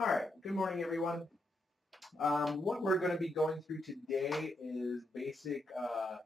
All right, good morning, everyone. Um, what we're going to be going through today is basic uh,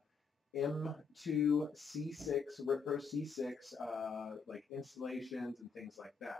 M2 C6, RIP Pro C6, uh, like installations and things like that.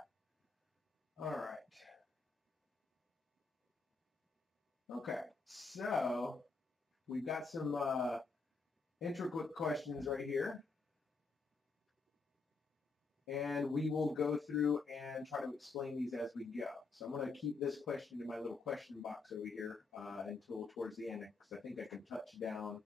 All right. Okay, so we've got some uh, intricate questions right here and we will go through and try to explain these as we go. So I'm going to keep this question in my little question box over here uh, until towards the end because I think I can touch down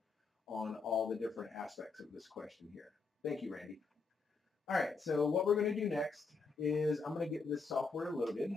on all the different aspects of this question here. Thank you, Randy. All right, so what we're going to do next is I'm going to get this software loaded.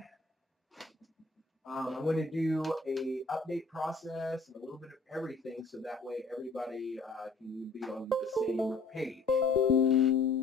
Um, I'm going to do a update process and a little bit of everything so that way everybody uh, can be on the same page.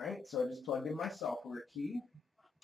Right, so I just plugged in my software key.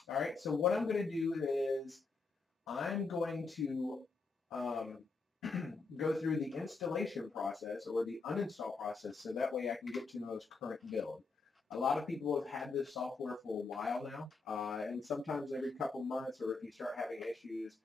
All right, so what I'm going to do is I'm going to um, go through the installation process or the uninstall process so that way I can get to the most current build. A lot of people have had this software for a while now, uh, and sometimes every couple months or if you start having issues,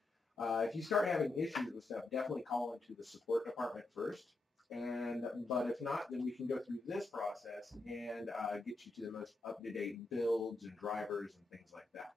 uh, if you start having issues with stuff, definitely call into the support department first. And but if not, then we can go through this process and uh, get you to the most up-to-date builds and drivers and things like that.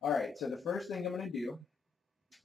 All right, so the first thing I'm going to do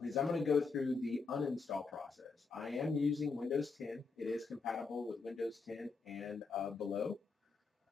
is I'm going to go through the uninstall process. I am using Windows 10. It is compatible with Windows 10 and uh, below.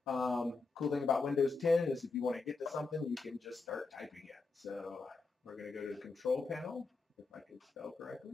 Um, cool thing about Windows 10 is if you want to get to something, you can just start typing it. So we're going to go to the control panel, if I can spell correctly.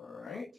All right.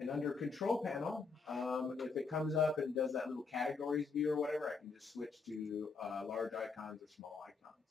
And under control panel, um, if it comes up and does that little categories view or whatever, I can just switch to uh, large icons or small icons.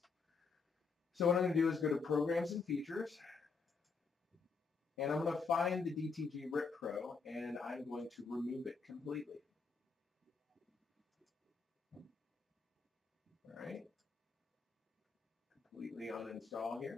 So what I'm going to do is go to programs and features. And I'm going to find the DTG RIP Pro and I'm going to remove it completely. All right. Completely uninstall here.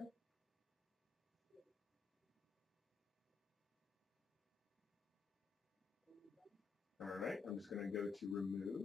All right, I'm just going to go to remove.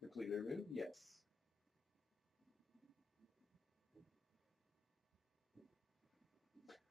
Completely remove, yes.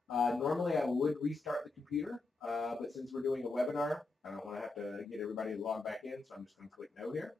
Uh, normally I would restart the computer, uh, but since we're doing a webinar, I don't want to have to get everybody to log back in, so I'm just going to click no here.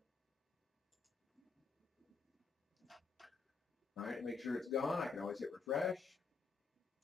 All right, make sure it's gone. I can always hit refresh.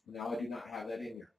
Now I do not have that in here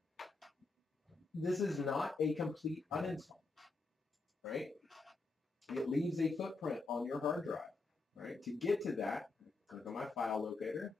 this is not a complete uninstall, right? It leaves a footprint on your hard drive, right? To get to that, click on my file locator,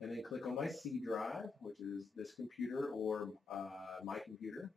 and then click on my C drive, which is this computer or uh, my computer.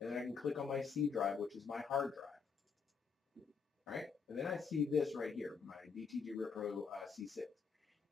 And then I can click on my C drive, which is my hard drive. Right? And then I see this right here, my DTG RIP Pro uh, C6.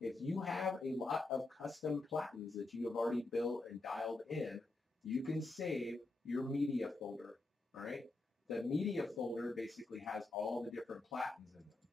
If you have a lot of custom platens that you have already built and dialed in, you can save your media folder, all right? The media folder basically has all the different platens in them,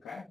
okay?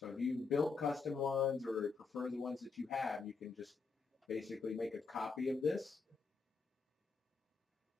So if you built custom ones or prefer the ones that you have, you can just basically make a copy of this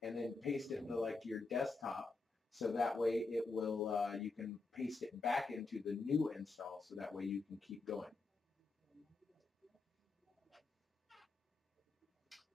and then paste it into like your desktop so that way it will uh, you can paste it back into the new install so that way you can keep going.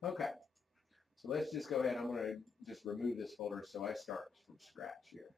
Okay, so let's just go ahead. I'm going to just remove this folder so I start from scratch here.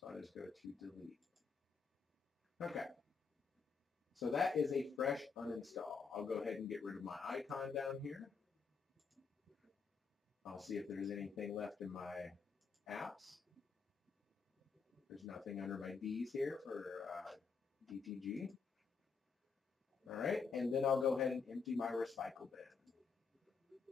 So I'll just go to delete. Okay, so that is a fresh uninstall. I'll go ahead and get rid of my icon down here. I'll see if there's anything left in my apps. There's nothing under my D's here for uh, DTG. All right, and then I'll go ahead and empty my recycle bin.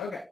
Okay.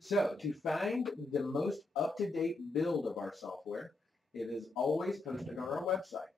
So to find the most up-to-date build of our software, it is always posted on our website.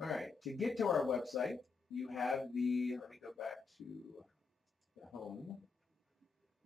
All right, to get to our website, you have the, let me go back to the home.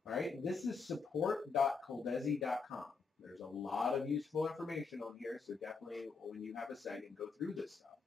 All right, this is support.coldesi.com. There's a lot of useful information on here, so definitely when you have a second, go through this stuff.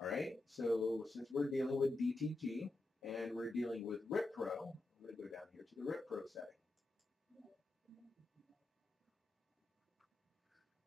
All right, so since we're dealing with DTG, and we're dealing with RIP Pro. I'm going to go down here to the RIP Pro setting.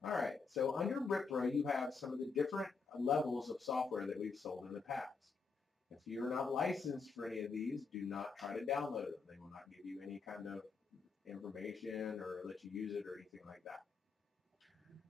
All right, so under RIP Pro, you have some of the different levels of software that we've sold in the past. If you're not licensed for any of these, do not try to download them. They will not give you any kind of information or let you use it or anything like that.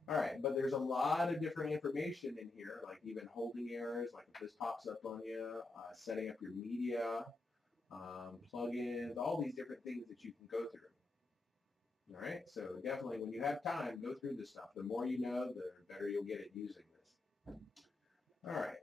All right, but there's a lot of different information in here, like even holding errors, like if this pops up on you, uh, setting up your media, um, plugins, all these different things that you can go through. All right, so definitely when you have time, go through this stuff. The more you know, the better you'll get at using this. All right,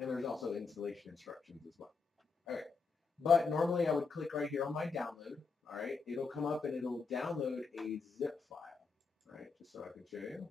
and there's also installation instructions as well. All right, but normally I would click right here on my download. All right, it'll come up and it'll download a zip file. Right, just so I can show you.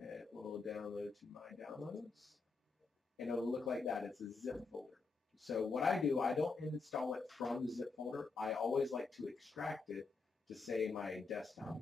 It will download to my downloads, and it'll look like that. It's a zip folder. So what I do, I don't install it from the zip folder. I always like to extract it to say my desktop.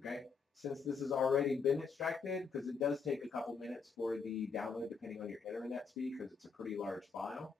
Okay, since this has already been extracted, because it does take a couple minutes for the download depending on your internet speed because it's a pretty large file.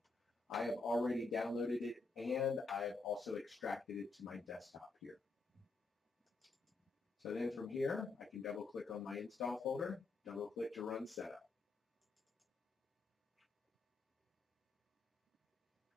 I have already downloaded it and I have also extracted it to my desktop here. So then from here, I can double click on my install folder, double click to run setup.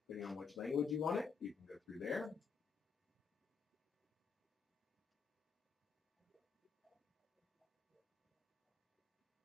Depending on which language you want it, you can go through there.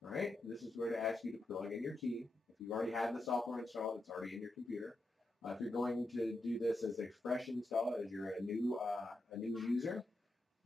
All right, this is where to ask you to plug in your key. If you've already had the software installed, it's already in your computer. Uh, if you're going to do this as a fresh install, as you're a new uh, a new user,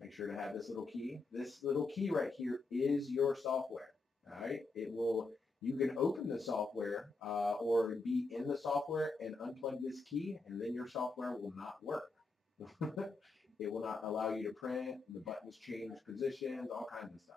make sure to have this little key. This little key right here is your software. All right, it will. You can open the software uh, or be in the software and unplug this key, and then your software will not work. it will not allow you to print. The buttons change positions, all kinds of stuff.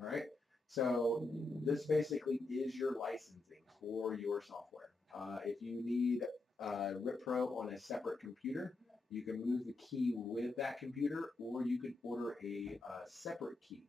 All right. So this basically is your licensing for your software. Uh, if you need uh, RIP Pro on a separate computer, you can move the key with that computer, or you could order a uh, separate key.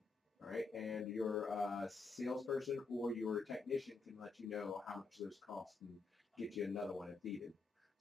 All right, and your uh, salesperson or your technician can let you know how much those cost and get you another one if needed.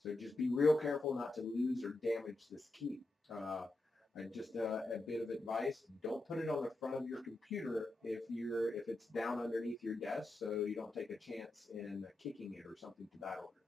So just be real careful not to lose or damage this key. Uh, and just a, a, bit of advice, don't put it on the front of your computer if you're if it's down underneath your desk so you don't take a chance in kicking it or something to that order.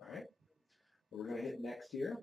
All right, we're going to hit next here.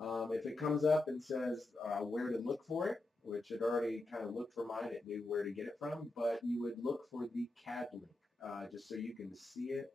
Um, if it comes up and says uh, where to look for it, which it already kind of looked for mine, it knew where to get it from, but you would look for the CADlink uh, just so you can see it.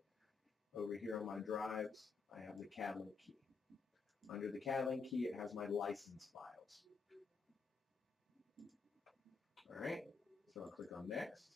Over here on my drives, I have the CADlink key. Under the CADlink key, it has my license files. All right, so I'll click on Next.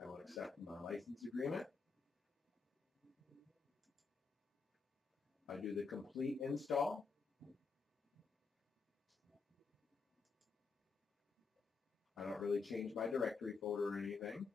I will accept my license agreement. I do the complete install. I don't really change my directory folder or anything.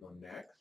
Go next.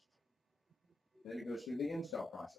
And then it goes through the install process.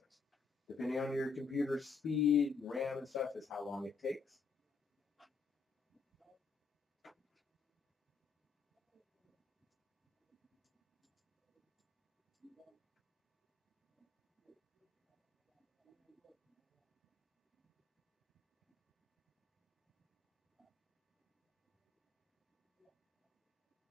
Depending on your computer speed, RAM and stuff is how long it takes.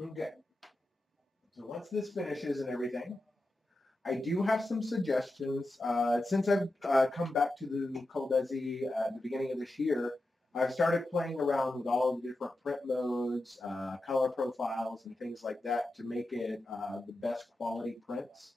Okay. So once this finishes and everything, I do have some suggestions. Uh, since I've uh, come back to the ColDesi at the beginning of this year, I've started playing around with all the different print modes, uh, color profiles, and things like that to make it uh, the best quality prints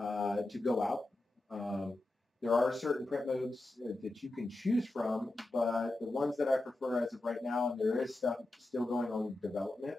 uh, to go out. Um, there are certain print modes that you can choose from, but the ones that I prefer as of right now, and there is stuff still going on development,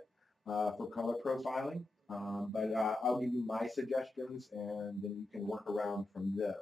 uh, for color profiling. Um, but uh, I'll give you my suggestions and then you can work around from those.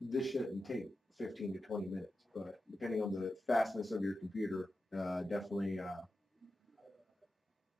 This shouldn't take 15 to 20 minutes, but depending on the fastness of your computer, uh, definitely uh,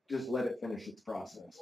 just let it finish its process.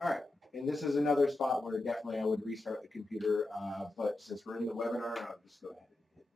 All right, and this is another spot where definitely I would restart the computer, uh, but since we're in the webinar, I'll just go ahead and hit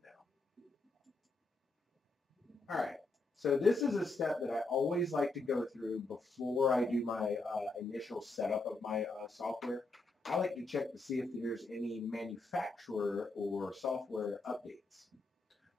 now. All right, so this is a step that I always like to go through before I do my uh, initial setup of my uh, software. I like to check to see if there's any manufacturer or software updates.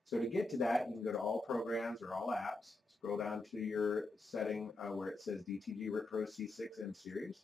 So to get to that, you can go to All Programs or All Apps, scroll down to your setting uh, where it says DTG RIP Pro C6M Series,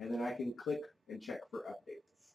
and then I can click and check for updates.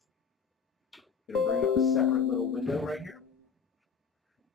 It'll bring up a separate little window right here.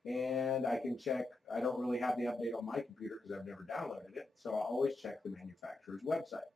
And I can check, I don't really have the update on my computer because I've never downloaded it, so I'll always check the manufacturer's website.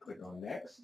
Click on Next.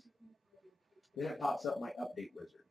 Then it pops up my update wizard.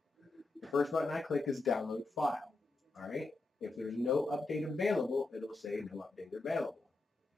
The first button I click is download file. All right. If there's no update available, it'll say no update available.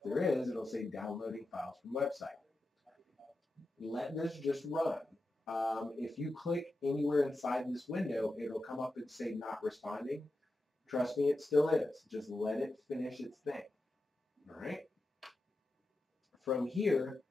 If there is, it'll say downloading files from website. Let this just run. Um, if you click anywhere inside this window, it'll come up and say not responding. Trust me, it still is. Just let it finish its thing. All right. From here,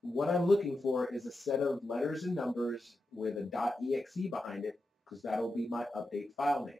what I'm looking for is a set of letters and numbers with a .exe behind it because that'll be my update file name.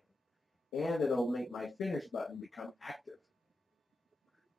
And it'll make my finish button become active.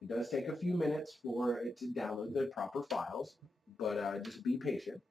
It does take a few minutes for it to download the proper files, but uh, just be patient.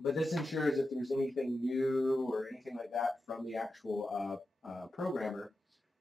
But this ensures if there's anything new or anything like that from the actual uh, uh, programmer,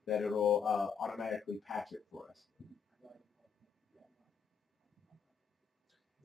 that it'll uh, automatically patch it for us.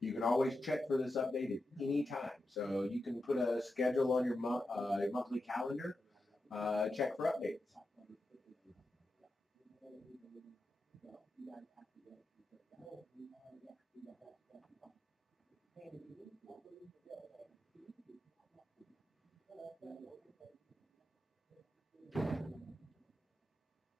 You can always check for this update at any time. So you can put a schedule on your, mo uh, your monthly calendar, uh, check for updates.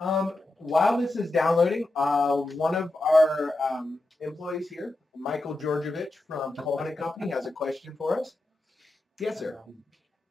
Um, while this is downloading, uh, one of our um, employees here, Michael Georgievich from Coleman Company, has a question for us. Yes, sir. Um,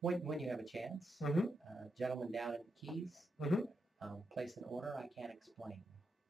When, when you have a chance, Mm-hmm. uh, gentleman down in the Keys, Mhm. um, place an order I can't explain,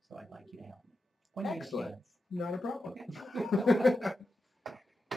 so I'd like you to help me. When you have a Excellent. Not a problem. Okay.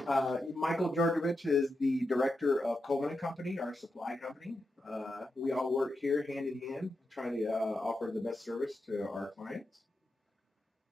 uh, Michael Georgievich is the director of Coleman and Company, our supply company. Uh, we all work here hand in hand, trying to uh, offer the best service to our clients.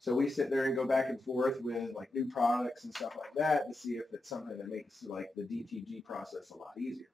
So we sit there and go back and forth with like new products and stuff like that to see if it's something that makes like the DTG process a lot easier.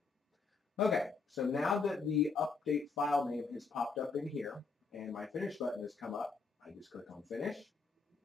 Okay, so now that the update file name has popped up in here and my finish button has come up, I just click on finish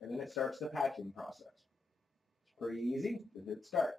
and then it starts the patching process. It's pretty easy. Just hit start.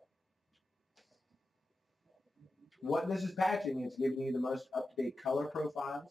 What this is patching is giving you the most up-to-date color profiles.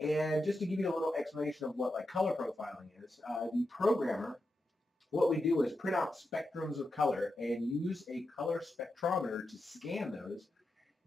And just to give you a little explanation of what like color profiling is, uh, the programmer, what we do is print out spectrums of color and use a color spectrometer to scan those.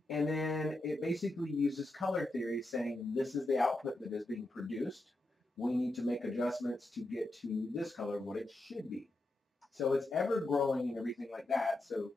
And then it basically uses color theory saying this is the output that is being produced we need to make adjustments to get to this color what it should be. So it's ever growing and everything like that. So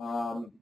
um,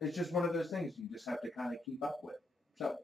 it's just one of those things you just have to kind of keep up with. So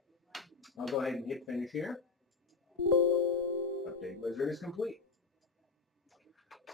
I'll go ahead and hit finish here. Update wizard is complete.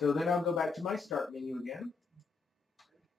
So then I'll go back to my start menu again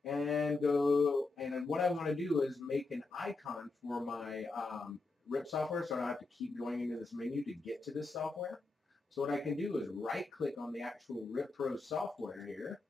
and go and what I want to do is make an icon for my um, RIP software so I don't have to keep going into this menu to get to this software. So what I can do is right click on the actual RIP Pro software here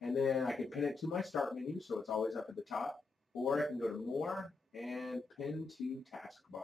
and then I can pin it to my start menu so it's always up at the top or I can go to more and pin to taskbar.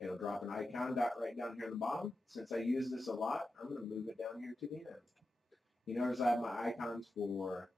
It'll drop an icon dot right down here on the bottom. Since I use this a lot, I'm going to move it down here to the end. You notice I have my icons for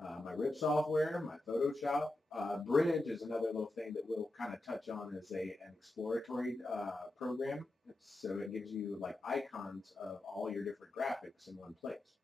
uh, my RIP software, my Photoshop. Uh, Bridge is another little thing that we'll kind of touch on as a, an exploratory uh, program. So it gives you like icons of all your different graphics in one place.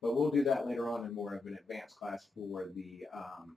But we'll do that later on in more of an advanced class for the um,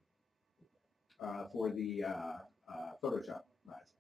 uh, for the uh, uh, Photoshop class.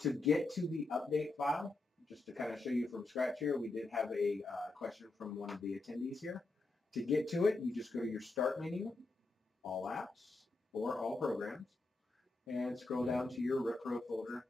To get to the update file, just to kind of show you from scratch here, we did have a question from one of the attendees here. To get to it, you just go to your Start menu, All Apps, or All Programs, and scroll down to your RIP Pro folder,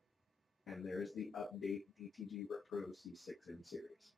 and there's the Update DTG RIP Pro C6 in series.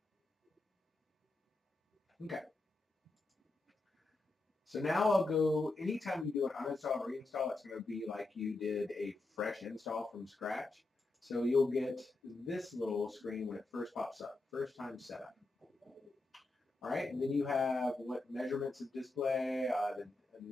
Okay. So now I'll go, anytime you do an uninstall or reinstall, it's going to be like you did a fresh install from scratch. So you'll get this little screen when it first pops up, first time setup. All right, and then you have what measurements of display, uh, the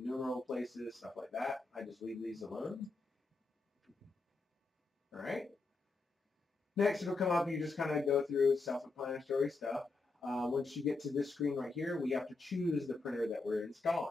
numeral places, stuff like that. I just leave these alone. All right. Next, it'll come up. You just kind of go through self-explanatory stuff. Uh, once you get to this screen right here, we have to choose the printer that we're installing.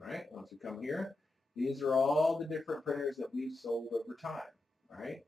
All right. Once we come here, these are all the different printers that we've sold over time. All right.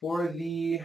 For the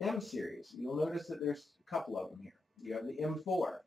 M series, you'll notice that there's a couple of them here. You have the M4.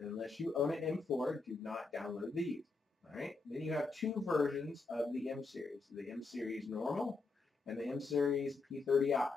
Unless you own an M4, do not download these. All right. Then you have two versions of the M series: the M series normal and the M series P30i.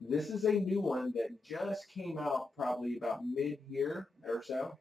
This is a new one that just came out probably about mid-year or so.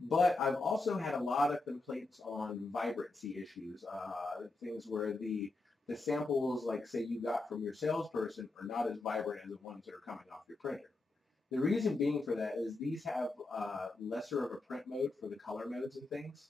But I've also had a lot of complaints on vibrancy issues, uh, things where the the samples, like say you got from your salesperson, are not as vibrant as the ones that are coming off your printer. The reason being for that is these have uh, lesser of a print mode for the color modes and things.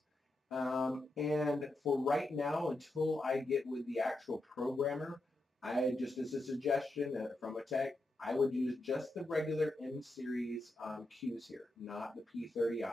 Um, and for right now, until I get with the actual programmer, I just as a suggestion uh, from a tech, I would use just the regular M series um, queues here, not the P30i.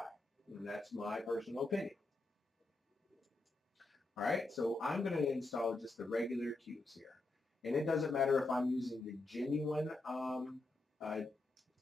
And that's my personal opinion. All right, so I'm going to install just the regular queues here. And it doesn't matter if I'm using the genuine um, uh,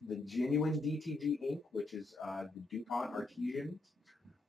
the genuine DTG ink, which is uh, the DuPont Artistri,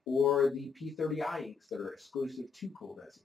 or the P30i inks that are exclusive to ColDesi.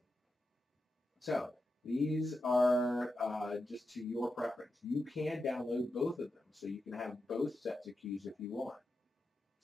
So these are uh, just to your preference. You can download both of them, so you can have both sets of queues if you want.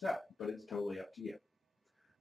So, but it's totally up to you.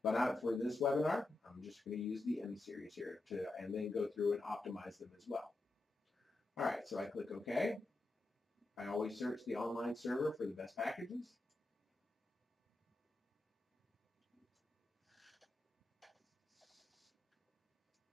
But I, for this webinar, I'm just going to use the M series here to, and then go through and optimize them as well. All right, so I click OK. I always search the online server for the best packages.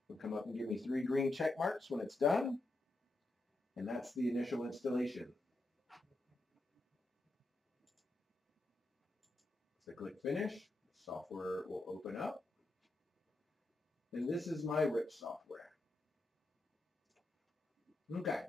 It'll come up and give me three green check marks when it's done. And that's the initial installation. So click Finish. Software will open up. And this is my RIP software. Okay.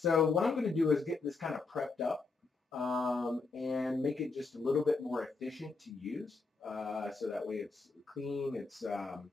So what I'm going to do is get this kind of prepped up um, and make it just a little bit more efficient to use. Uh, so that way it's clean, it's um,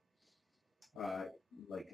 uh, like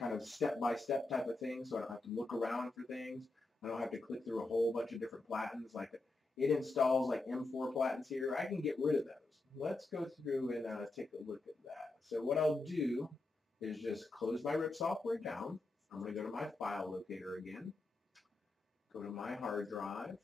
kind of step-by-step -step type of thing, so I don't have to look around for things. I don't have to click through a whole bunch of different platens. Like it installs like M4 platens here. I can get rid of those. Let's go through and uh, take a look at that. So what I'll do is just close my RIP software down. I'm going to go to my file locator again go to my hard drive,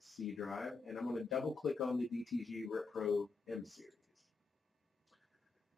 C drive, and I'm going to double click on the DTG RIP Pro M series.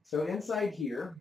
So inside here,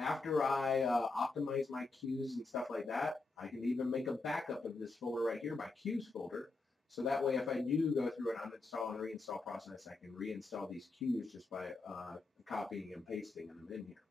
after I uh, optimize my queues and stuff like that, I can even make a backup of this folder right here, my queues folder. So that way if I do go through an uninstall and reinstall process, I can reinstall these queues just by uh, copying and pasting them in here.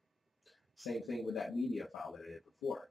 Same thing with that media file that I did before.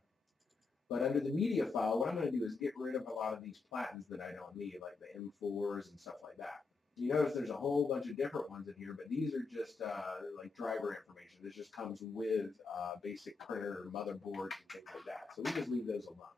But under the media file, what I'm going to do is get rid of a lot of these platens that I don't need, like the M4s and stuff like that. You notice there's a whole bunch of different ones in here, but these are just uh, like driver information. This just comes with uh, basic printer, motherboards, and things like that. So we just leave those alone.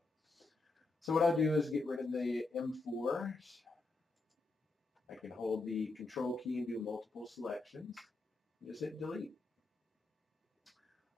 So what I'll do is get rid of the M4s. I can hold the control key and do multiple selections. Just hit delete.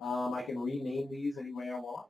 Um, I can rename these any way I want.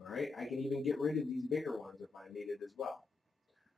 All right, I can even get rid of these bigger ones if I need it as well.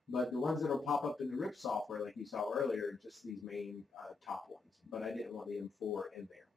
But the ones that will pop up in the RIP software, like you saw earlier, just these main uh, top ones. But I didn't want the M4 in there.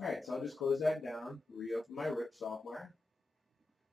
Alright, so I'll just close that down, reopen my RIP software.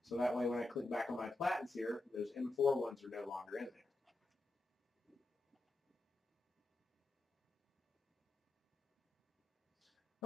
So that way when I click back on my Platens here, those M4 ones are no longer in there.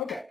Okay.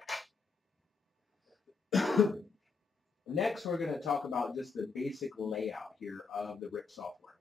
Next, we're going to talk about just the basic layout here of the RIP software.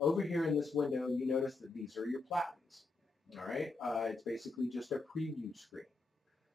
Over here in this window, you notice that these are your Platens. All right, uh, it's basically just a preview screen.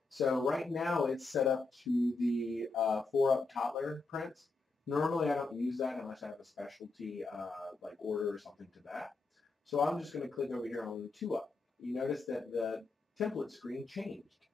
So right now it's set up to the uh, 4-up toddler prints. Normally I don't use that unless I have a specialty uh, like order or something to that. So I'm just going to click over here on the 2-up. You notice that the template screen changed.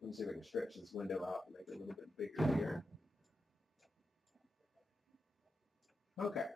Let me see if I can stretch this window out and make it a little bit bigger here. Okay.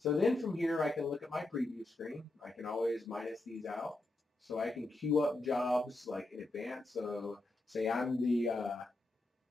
So then from here I can look at my preview screen. I can always minus these out. So I can queue up jobs like in advance. So say I'm the uh,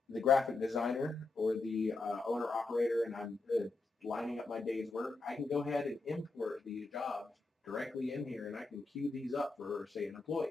the graphic designer or the uh, owner operator and I'm uh, lining up my day's work. I can go ahead and import these jobs directly in here and I can queue these up for say an employee.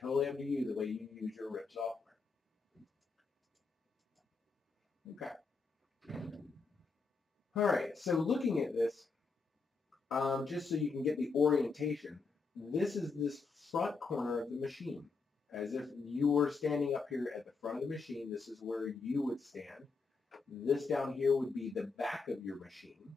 Totally up to you the way you use your RIP software. Okay. All right, so looking at this, um, just so you can get the orientation, this is this front corner of the machine. As if you were standing up here at the front of the machine, this is where you would stand. This down here would be the back of your machine.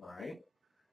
All right.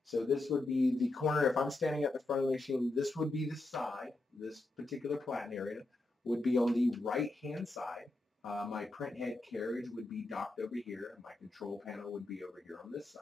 So this would be the corner, if I'm standing at the front of the machine, this would be the side, this particular platen area would be on the right-hand side. Uh, my print head carriage would be docked over here, and my control panel would be over here on this side.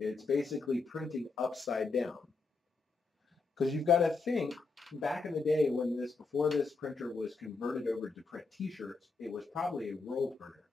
It's basically printing upside down. Because you've got to think, back in the day when this, before this printer was converted over to print t-shirts, it was probably a roll printer.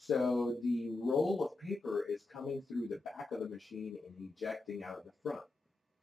So the roll of paper is coming through the back of the machine and ejecting out of the front.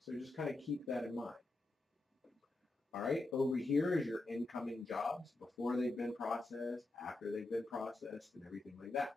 So just kind of keep that in mind. All right, over here is your incoming jobs before they've been processed, after they've been processed, and everything like that.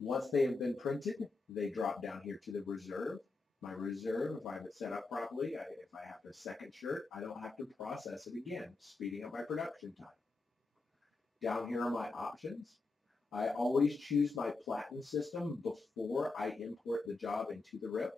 Once they have been printed, they drop down here to the reserve. My reserve, if I have it set up properly, I, if I have a second shirt, I don't have to process it again, speeding up my production time. Down here are my options. I always choose my Platen system before I import the job into the RIP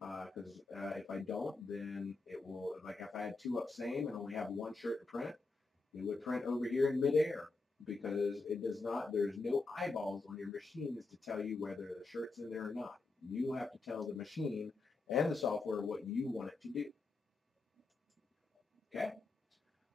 because uh, uh, if I don't, then it will, like if I had two up same and only have one shirt to print, it would print over here in midair because it does not, there's no eyeballs on your machines to tell you whether the shirt's in there or not. You have to tell the machine and the software what you want it to do. Okay?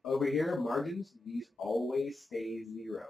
Over here, margins, these always stay zero.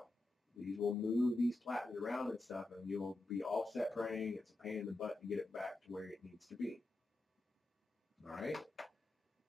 These will move these platens around and stuff, and you'll be all set printing. It's a pain in the butt to get it back to where it needs to be. All right.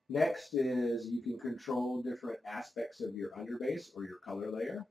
Next is you can control different aspects of your underbase or your color layer.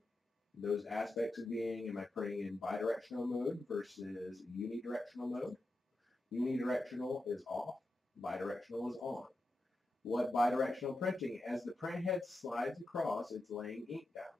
Those aspects of being, am I printing in bidirectional mode versus unidirectional mode? Unidirectional is off, bidirectional is on. What bidirectional printing? As the print head slides across, it's laying ink down.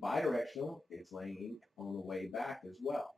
Bidirectional, it's laying on the way back as well.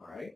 All right.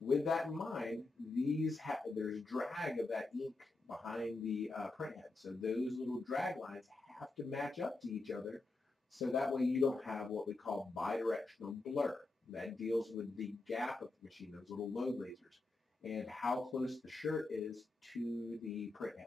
With that in mind, these there's drag of that ink behind the uh, print head. So those little drag lines have to match up to each other so that way you don't have what we call bidirectional blur. That deals with the gap of the machine, those little load lasers, and how close the shirt is to the print head.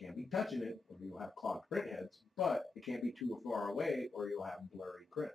Can't be touching it or you'll have clogged print heads, but it can't be too far away or you'll have blurry prints.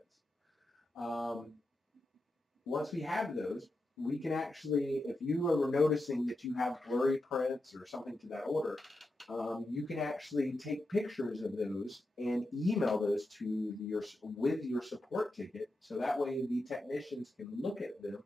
Um, once we have those, we can actually, if you are noticing that you have blurry prints or something to that order, um, you can actually take pictures of those and email those to your with your support ticket so that way the technicians can look at them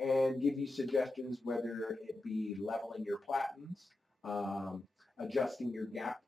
and give you suggestions whether it be leveling your platens, um, adjusting your gap,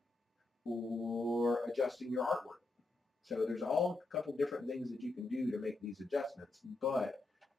or adjusting your artwork. So there's all a couple different things that you can do to make these adjustments, but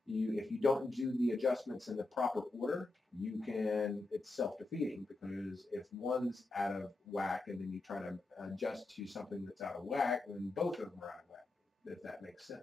you, if you don't do the adjustments in the proper order, you can, it's self-defeating because if one's out of whack and then you try to adjust to something that's out of whack, then both of them are out of whack, if that makes sense.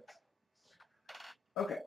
Okay.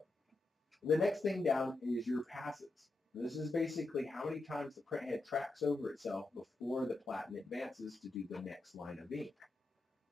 The next thing down is your passes. This is basically how many times the printhead tracks over itself before the platen advances to do the next line of ink.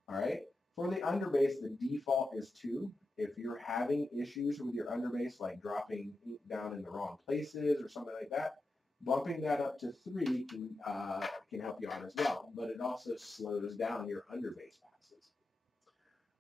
All right. For the underbase, the default is 2. If you're having issues with your underbase, like dropping ink down in the wrong places or something like that, bumping that up to 3 can, uh, can help you out as well. But it also slows down your underbase passes.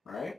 All right.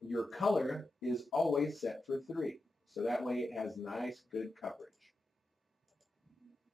Your color is always set for 3. So that way it has nice, good coverage.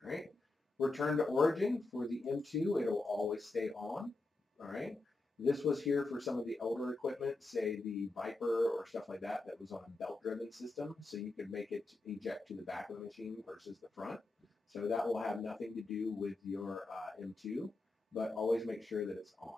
Right. Return to origin for the M2, it'll always stay on. All right. This was here for some of the older equipment, say the Viper or stuff like that, that was on a belt-driven system, so you could make it eject to the back of the machine versus the front. So that will have nothing to do with your uh, M2, but always make sure that it's on.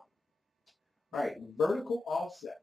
All right, vertical offset.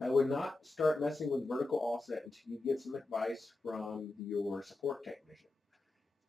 I would not start messing with vertical offset until you get some advice from your support technician.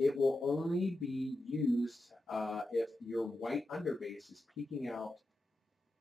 It will only be used uh, if your white underbase is peeking out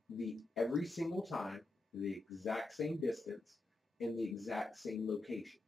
the every single time, the exact same distance, in the exact same location.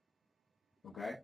Okay?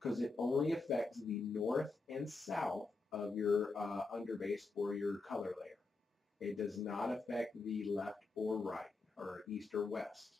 Because it only affects the north and south of your uh, underbase or your color layer. It does not affect the left or right, or east or west.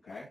Okay?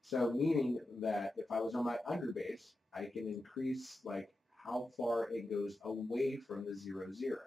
So meaning that if I was on my underbase, I can increase like how far it goes away from the zero zero.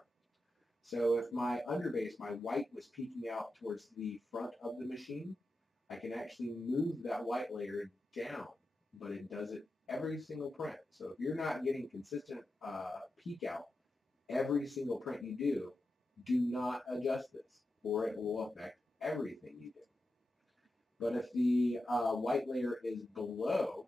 So if my underbase, my white was peeking out towards the front of the machine, I can actually move that white layer down, but it does it every single print. So if you're not getting consistent uh, peek out every single print you do, do not adjust this or it will affect everything you do. But if the uh, white layer is below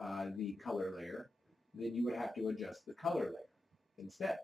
uh, the color layer, then you would have to adjust the color layer instead.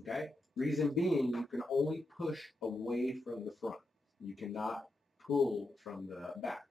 Okay? Reason being, you can only push away from the front. You cannot pull from the back,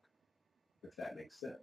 if that makes sense.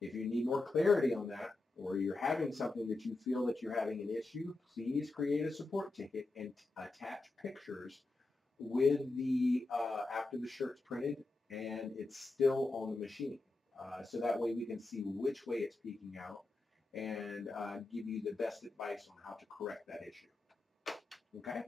If you need more clarity on that, or you're having something that you feel that you're having an issue, please create a support ticket and attach pictures with the, uh, after the shirt's printed and it's still on the machine. Uh, so that way we can see which way it's peeking out and uh, give you the best advice on how to correct that issue. Okay?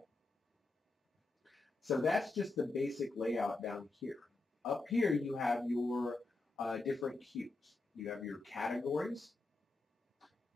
So that's just the basic layout down here. Up here you have your uh, different queues. You have your categories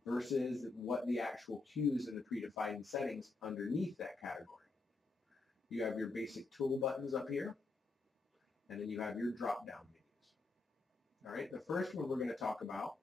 versus what the actual queues and the predefined settings underneath that category. You have your basic tool buttons up here, and then you have your drop-down. All right, the first one we're going to talk about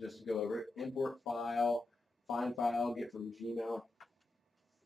just to go over it. Import file, find file, get from Gmail,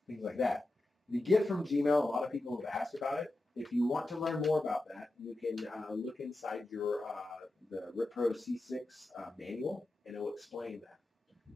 things like that. The get from Gmail, a lot of people have asked about it. If you want to learn more about that, you can uh, look inside your uh, the RIP Pro C6 uh, manual, and it will explain that.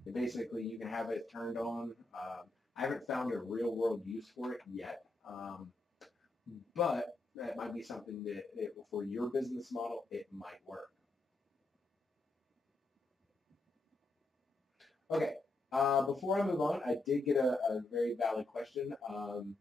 And basically, you can have it turned on. Um, I haven't found a real-world use for it yet, um, but that might be something that, for your business model, it might work. Okay, uh, before I move on, I did get a, a very valid question. Um,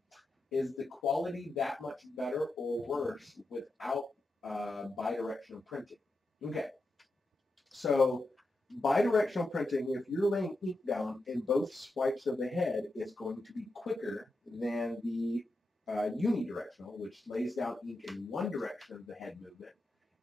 is the quality that much better or worse without uh, bidirectional printing? Okay, so bidirectional printing, if you're laying ink down in both swipes of the head, it's going to be quicker than the uh, unidirectional, which lays down ink in one direction of the head movement,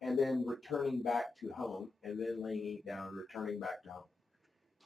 and then returning back to home, and then laying ink down, returning back to home.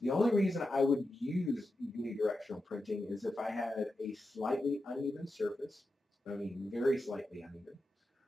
The only reason I would use unidirectional printing is if I had a slightly uneven surface, I mean very slightly uneven,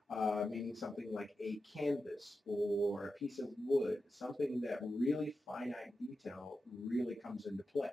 uh, meaning something like a canvas or a piece of wood, something that really finite detail really comes into play.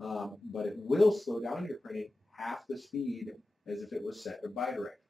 Um, but it will slow down your printing half the speed as if it was set to bidirectional.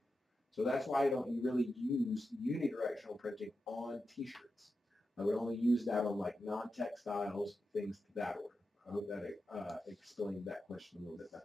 So that's why I don't really use unidirectional printing on t-shirts. I would only use that on like non-textiles, things to that order. I hope that uh, explained that question a little bit better.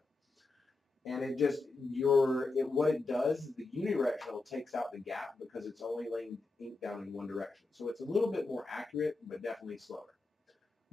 And it just, your, it, what it does, the unidirectional takes out the gap because it's only laying ink down in one direction. So it's a little bit more accurate, but definitely slower.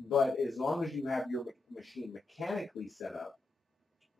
But as long as you have your machine mechanically set up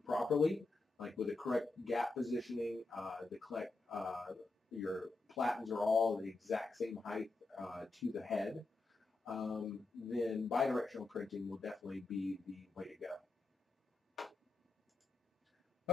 properly, like with the correct gap positioning, uh, the correct, uh, your platens are all the exact same height uh, to the head, um, then bidirectional printing will definitely be the way to go.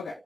Okay.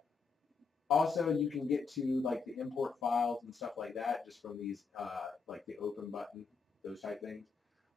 Also, you can get to like the import files and stuff like that just from these, uh, like the open button, those type things.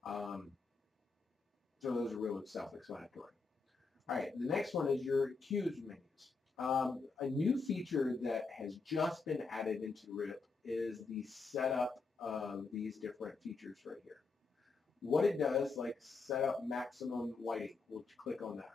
Um, so those are real self-explanatory. All right, the next one is your queues menus. Um, a new feature that has just been added into RIP is the setup of these different features right here. What it does, like set up maximum whiting, we'll click on that.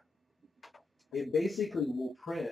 It basically will print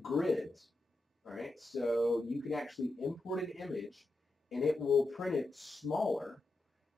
grids, all right? So you can actually import an image and it will print it smaller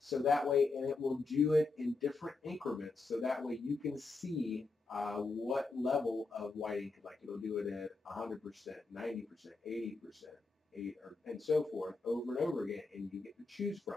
so that way, and it will do it in different increments so that way you can see uh, what level of whiting, like it'll do it at 100%, 90%, 80%, 8, or, and so forth over and over again, and you get to choose from.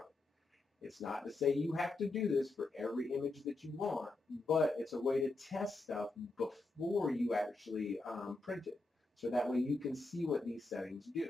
It's not to say you have to do this for every image that you want, but it's a way to test stuff before you actually um, print it. So that way you can see what these settings do.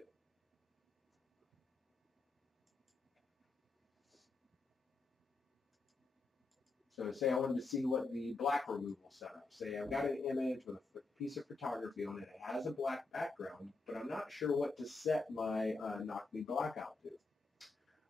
So say I wanted to see what the black removal setup. Say I've got an image with a piece of photography on it. It has a black background, but I'm not sure what to set my uh, knock me blackout to.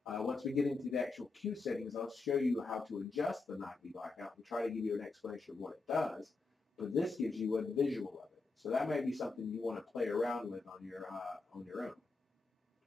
Uh, once we get into the actual queue settings, I'll show you how to adjust the knock me blackout and try to give you an explanation of what it does. But this gives you a visual of it. So that might be something you want to play around with on your uh, on your own.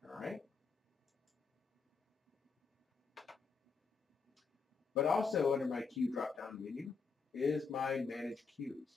All right. But also under my queue drop-down menu is my manage Queues.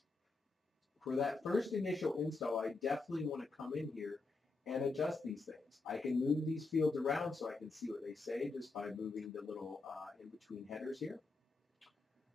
For that first initial install, I definitely want to come in here and adjust these things. I can move these fields around so I can see what they say just by moving the little uh, in-between headers here.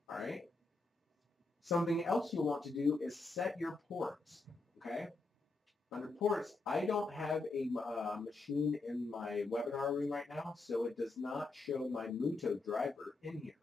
All right. Something else you'll want to do is set your ports. Okay. Under ports, I don't have a uh, machine in my webinar room right now, so it does not show my Mutoh driver in here.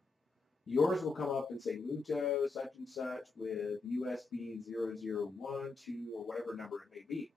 Yours will come up and say Mutoh such and such with USB 001, 2, or whatever number it may be.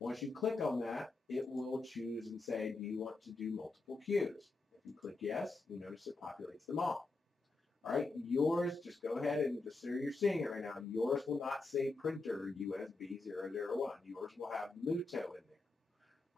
Once you click on that, it will choose and say, do you want to do multiple queues? If you click yes, you notice it populates them all. All right, yours, just go ahead and just so you're seeing it right now, yours will not say printer USB 001. Yours will have Mutoh in there.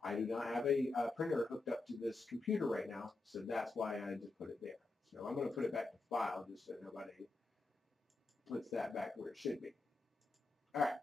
I do not have a, printer hooked up to this computer right now, so that's why I just put it there. So I'm going to put it back to file just so nobody puts that back where it should be. All right.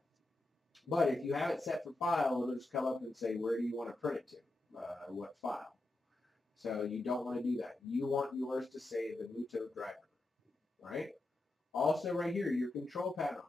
But if you have it set for file, it'll just come up and say, where do you want to print it to? Uh, what file? So you don't want to do that. You want yours to say the Mutoh driver right? Also right here, your control panel.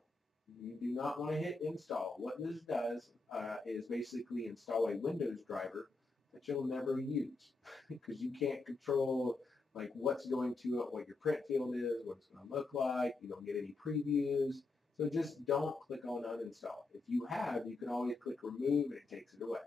You do not want to hit install. What this does uh, is basically install a Windows driver that you'll never use because you can't control like what's going to it, what your print field is, what it's going to look like. You don't get any previews. So just don't click on uninstall. If you have, you can always click remove and it takes it away.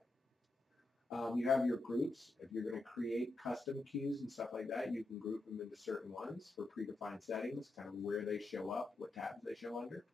Um, you have your groups. If you're going to create custom queues and stuff like that, you can group them into certain ones for predefined settings, kind of where they show up, what tabs they show under.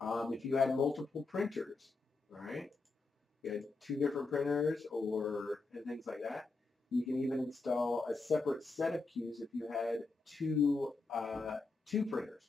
Um, if you had multiple printers, right? You had two different printers or and things like that. You can even install a separate set of queues if you had two uh, two printers.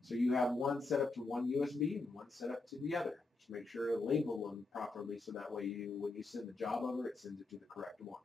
So you have one set up to one USB and one set up to the other. Make sure to label them properly so that way you, when you send the job over, it sends it to the correct one.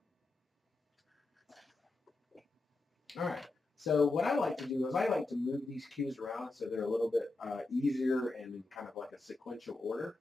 All right. So what I like to do is I like to move these queues around so they're a little bit uh, easier and in kind of like a sequential order.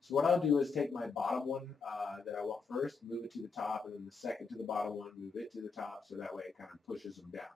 So what I'll do is take my bottom one uh, that I want first, move it to the top, and then the second to the bottom one, move it to the top, so that way it kind of pushes them down.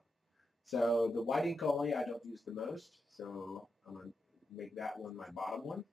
So the white ink only I don't use the most, so I'm going to make that one my bottom one.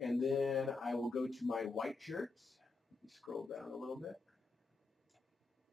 And then I will go to my white shirts. Let me scroll down a little bit.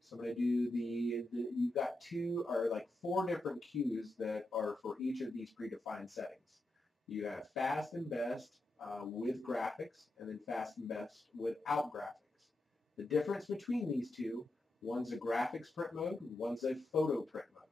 So I'm going to do the, the, you've got two or like four different queues that are for each of these predefined settings. You have fast and best uh, with graphics and then fast and best without graphics. The difference between these two, one's a graphics print mode, one's a photo print mode.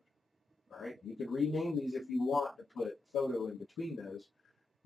All right, you could rename these if you want to put photo in between those.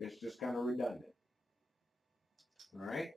It's just kind of redundant. All right.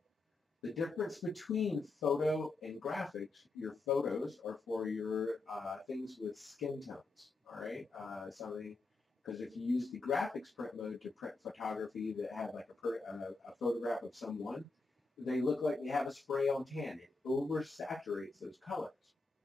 The difference between photo and graphics, your photos are for your uh, things with skin tones, all right? Uh, something, because if you use the graphics print mode to print photography that had like a, per, uh, a photograph of someone, they look like they have a spray on tan. It oversaturates those colors,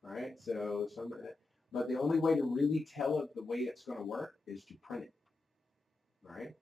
all right? So some, but the only way to really tell it the way it's going to work is to print it, all right?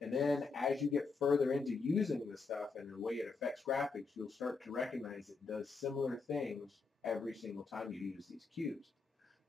And then as you get further into using this stuff and the way it affects graphics, you'll start to recognize it does similar things every single time you use these queues.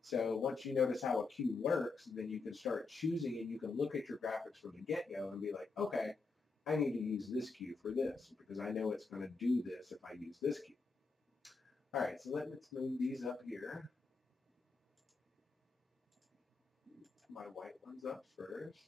So once you notice how a queue works, then you can start choosing and you can look at your graphics from the get-go and be like, okay, I need to use this queue for this because I know it's going to do this if I use this queue. All right, so let's move these up here. My white ones up first.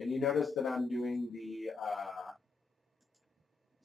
And you notice that I'm doing the, uh,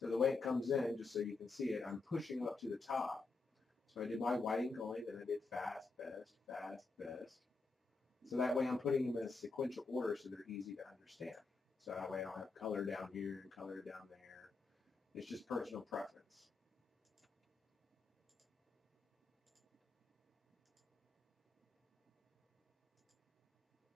so the way it comes in, just so you can see it, I'm pushing up to the top. So I did my white only, then I did fast, best, fast, best. So that way I'm putting them in a sequential order so they're easy to understand. So that way I don't have color down here and color down there. It's just personal preference.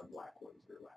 My black ones are last.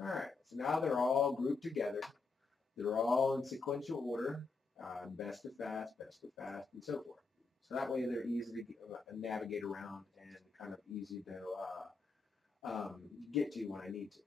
Alright, so now they're all grouped together. They're all in sequential order, uh, best to fast, best to fast, and so forth. So that way they're easy to uh, navigate around and kind of easy to uh, um, get to when I need to.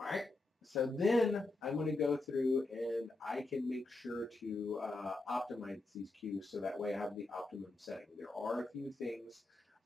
Alright, so then I'm going to go through and I can make sure to uh, optimize these queues so that way I have the optimum setting. There are a few things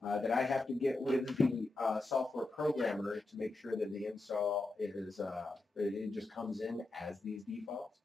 uh, that I have to get with the uh, software programmer to make sure that the install is, uh, it just comes in as these defaults.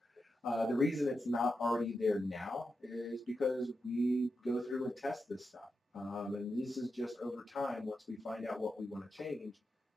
Uh, the reason it's not already there now is because we go through and test this stuff. Um, and this is just over time, once we find out what we want to change,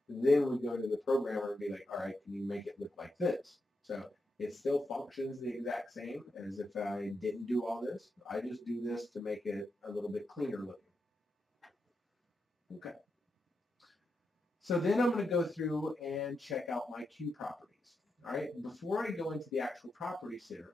then we go to the programmer and be like, all right, can you make it look like this? So it still functions the exact same as if I didn't do all this. I just do this to make it a little bit cleaner looking. Okay. So then I'm going to go through and check out my queue properties. All right. Before I go into the actual properties here,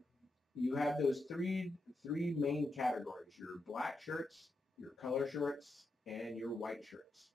you have those three three main categories: your black shirts, your color shirts, and your white shirts.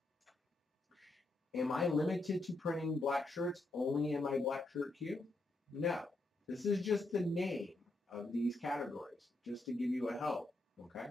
Am I limited to printing black shirts only in my black shirt queue? No. This is just the name of these categories, just to give you a help, okay?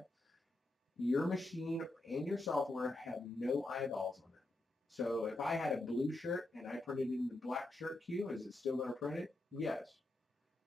your machine and your software have no eyeballs on it. So if I had a blue shirt and I printed in the black shirt queue, is it still going to print it? Yes.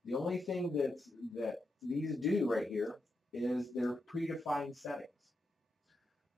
The only thing that's, that these do right here is they're predefined settings.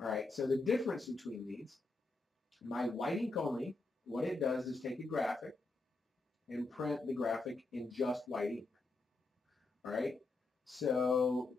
All right, so the difference between these, my white ink only, what it does is take a graphic and print the graphic in just white ink. All right, so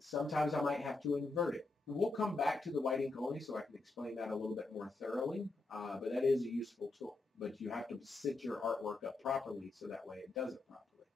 sometimes I might have to invert it. We'll come back to the white ink only so I can explain that a little bit more thoroughly, uh, but that is a useful tool. But you have to sit your artwork up properly so that way it does it properly.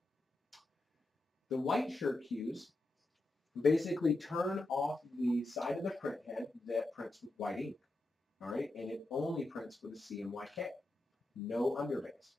The white shirt queues basically turn off the side of the print head that prints with white ink, all right, and it only prints with a CMYK, no underbase.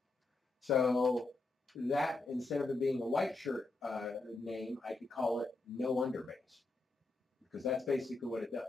So that instead of it being a white shirt uh, name, I could call it no underbase because that's basically what it does.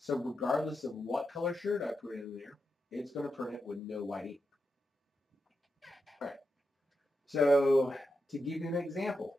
So regardless of what color shirt I put in there, it's going to print it with no white ink. All right. So to give you an example,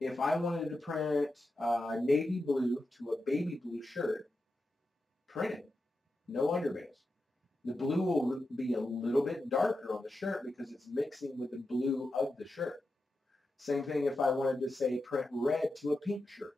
if I wanted to print uh, navy blue to a baby blue shirt, print it, no underbase. The blue will be a little bit darker on the shirt because it's mixing with the blue of the shirt. Same thing if I wanted to say print red to a pink shirt,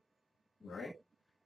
right?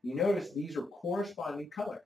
You notice these are corresponding colors.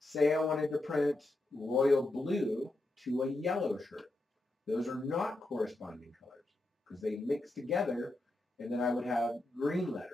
Say I wanted to print royal blue to a yellow shirt. Those are not corresponding colors because they mix together and then I would have green lettering,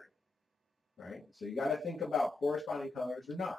right? So you got to think about corresponding colors or not.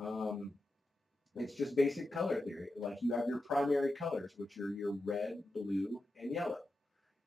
Um, it's just basic color theory. Like you have your primary colors, which are your red, blue, and yellow.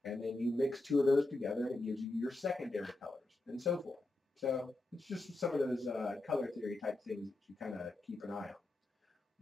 And then you mix two of those together and it gives you your secondary colors and so forth. So it's just some of those uh, color theory type things that you kind of keep an eye on.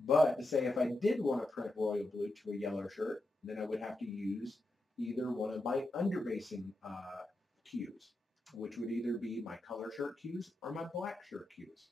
But to say if I did want to print royal blue to a yellow shirt, then I would have to use either one of my underbasing uh, queues, which would either be my color shirt queues or my black shirt queues.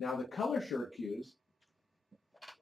Now the color shirt queues,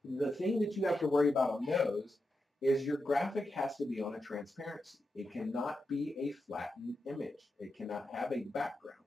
the thing that you have to worry about on those is your graphic has to be on a transparency. It cannot be a flattened image. It cannot have a background.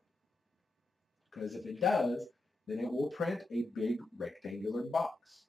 Because if it does, then it will print a big rectangular box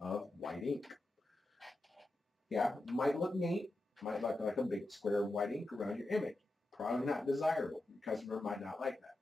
of white ink. Yeah, might look neat, might look like a big square of white ink around your image. Probably not desirable. Your customer might not like that.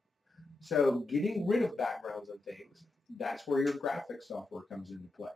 So getting rid of backgrounds and things, that's where your graphic software comes into play.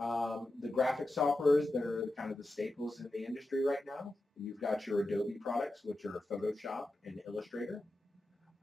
Um, the graphic softwares that are kind of the staples in the industry right now, you've got your Adobe products, which are Photoshop and Illustrator.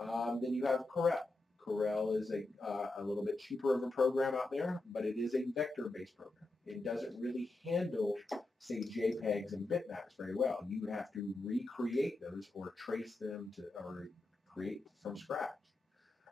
Um, then you have Corel. Corel is a, uh, a little bit cheaper of a program out there, but it is a vector-based program. It doesn't really handle, say, JPEGs and bitmaps very well. You have to recreate those or trace them to, or create from scratch.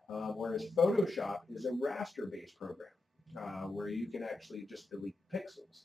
Uh, whereas Photoshop is a raster-based program uh, where you can actually just delete pixels.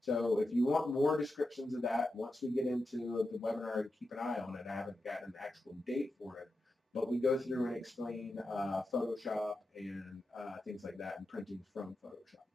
So if you want more descriptions of that, once we get into the webinar, keep an eye on it. I haven't got an actual date for it, but we go through and explain uh, Photoshop and uh, things like that and printing from Photoshop.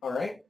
All right.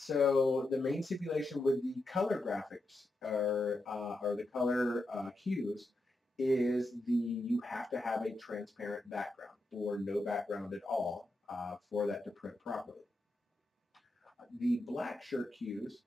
So the main stipulation with the color graphics or, uh, or the color uh, queues is the you have to have a transparent background or no background at all uh, for that to print properly. The black shirt queues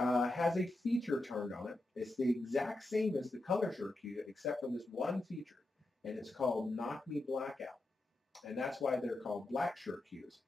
uh, has a feature turned on it. It's the exact same as the color shirt queue except for this one feature and it's called knock me black out and that's why they're called black shirt queues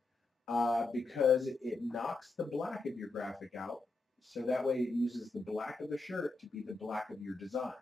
uh, because it knocks the black of your graphic out so that way it uses the black of the shirt to be the black of your design.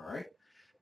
All right.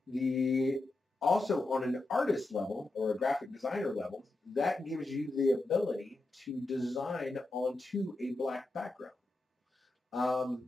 The also on an artist level or a graphic designer level, that gives you the ability to design onto a black background. Um,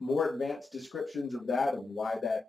more advanced descriptions of that, and why that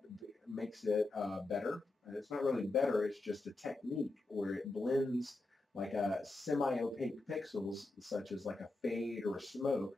makes it uh, better. It's not really better, it's just a technique where it blends like a semi-opaque pixels, such as like a fade or a smoke,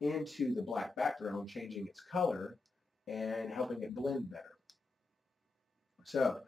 into the black background, changing its color and helping it blend better. So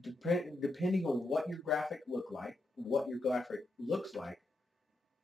depend, depending on what your graphic look like, what your graphic looks like,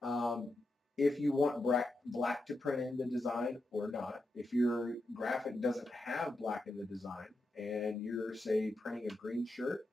um, if you want black, black to print in the design or not, if your graphic doesn't have black in the design and you're, say, printing a green shirt,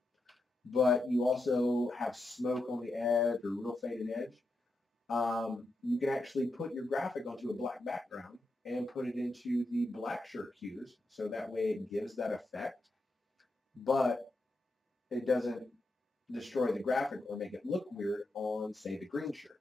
but you also have smoke on the edge or real faded edge, um, you can actually put your graphic onto a black background and put it into the black shirt queues so that way it gives that effect but it doesn't destroy the graphic or make it look weird on, say, the green shirt.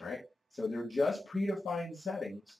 Right? So they're just predefined settings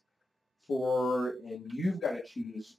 for, and you've got to choose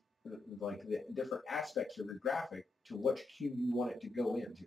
like the different aspects of your graphic to which queue you want it to go into.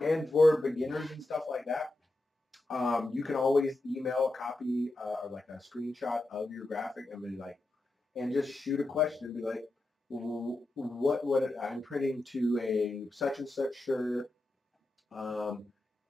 And for beginners and stuff like that, um, you can always email a copy uh, or like a screenshot of your graphic. I mean, like and just shoot a question and be like, what would I'm printing to a such and such shirt. Um,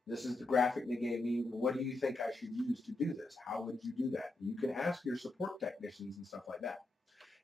this is the graphic they gave me. What do you think I should use to do this? How would you do that? You can ask your support technicians and stuff like that.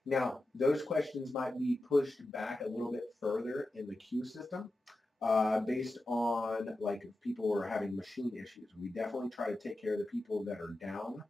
Now, those questions might be pushed back a little bit further in the queue system uh, based on like if people are having machine issues. We definitely try to take care of the people that are down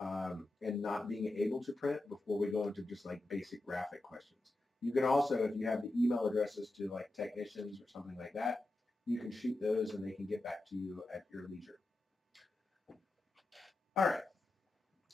um, and not being able to print before we go into just like basic graphic questions. You can also, if you have the email addresses to like technicians or something like that, you can shoot those and they can get back to you at your leisure. All right.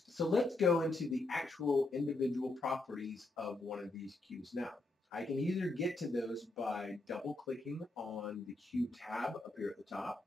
So let's go into the actual individual properties of one of these queues now. I can either get to those by double clicking on the queue tab up here at the top,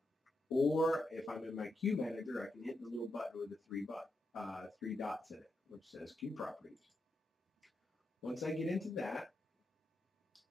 or if I'm in my queue manager, I can hit the little button with the three button uh, three dots in it, which says Queue Properties. Once I get into that,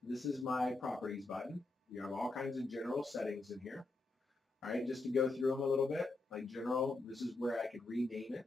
this is my Properties button. You have all kinds of general settings in here. All right, just to go through them a little bit, like general, this is where I could rename it.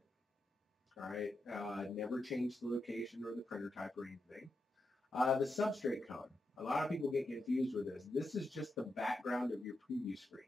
All right, uh, never change the location or the printer type or anything. Uh, the substrate color. A lot of people get confused with this. This is just the background of your preview screen.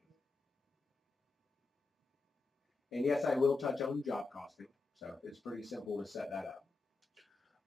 And yes, I will touch on job costing, so it's pretty simple to set that up.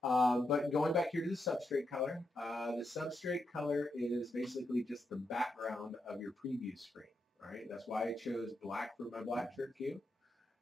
Uh, but going back here to the substrate color, uh, the substrate color is basically just the background of your preview screen, right? That's why I chose black for my black shirt queue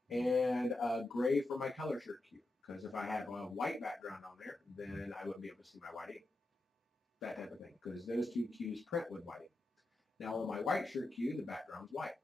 and uh, gray for my color shirt queue. Because if I had a white background on there, then I wouldn't be able to see my white ink. That type of thing, because those two queues print with white ink. Now on my white shirt queue, the background's white.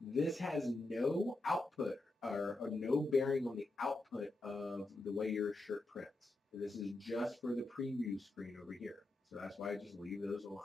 This has no output or, or, no bearing on the output of the way your shirt prints. This is just for the preview screen over here. So that's why I just leave those alone.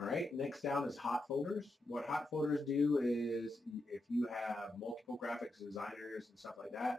All right, next down is hot folders. What hot folders do is if you have multiple graphics designers and stuff like that,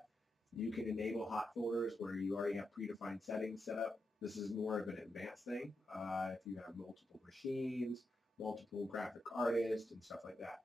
you can enable hot folders where you already have predefined settings set up. This is more of an advanced thing. Uh, if you have multiple machines, multiple graphic artists and stuff like that.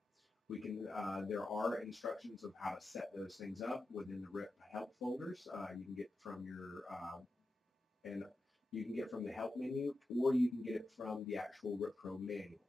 We can, uh, there are instructions of how to set those things up within the RIP help folders. Uh, you can get from your, uh, and you can get from the help menu or you can get it from the actual RIP manual.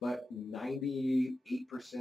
But 98%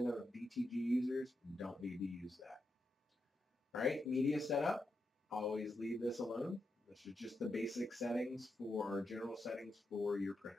of DTG users don't need to use that. All right, media setup, always leave this alone. This is just the basic settings for general settings for your printer.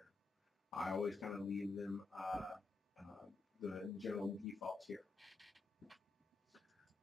I always kind of leave them uh, uh, the general defaults here.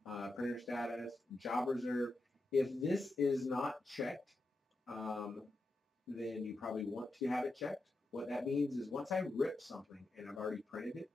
Uh, printer status, job reserve, if this is not checked, um, then you probably want to have it checked. What that means is once I rip something and I've already printed it,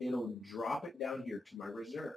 it'll drop it down here to my reserve.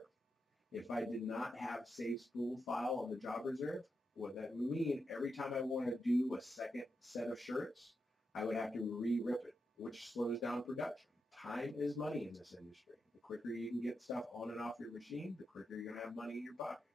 If I did not have save spool file on the job reserve, what that would mean, every time I want to do a second set of shirts, I would have to re-rip it, which slows down production. Time is money in this industry. The quicker you can get stuff on and off your machine, the quicker you're going to have money in your pocket.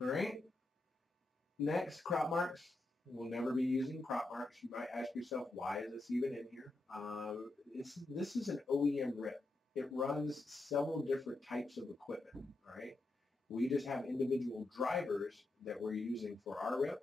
All right. Next, crop marks. We'll never be using crop marks. You might ask yourself, why is this even in here? Um, this, this is an OEM RIP. It runs several different types of equipment, all right? We just have individual drivers that we're using for our RIP.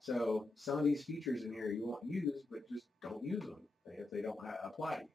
So some of these features in here you won't use, but just don't use them if they don't apply to you.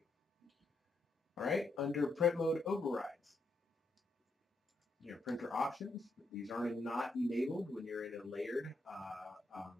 All right, under print mode overrides, your printer options. These are not enabled when you're in a layered uh, um,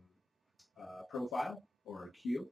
uh, profile or a queue.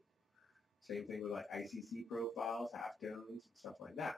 Same thing with like ICC profiles, halftones, stuff like that.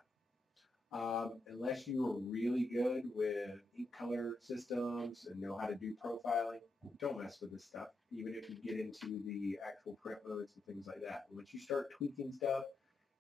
Um, unless you are really good with ink color systems and know how to do profiling, don't mess with this stuff, even if you get into the actual print modes and things like that. Once you start tweaking stuff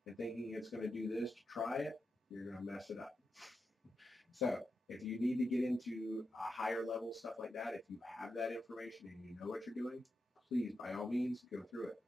and thinking it's going to do this to try it, you're going to mess it up. so if you need to get into a higher level stuff like that, if you have that information and you know what you're doing, please, by all means, go through it.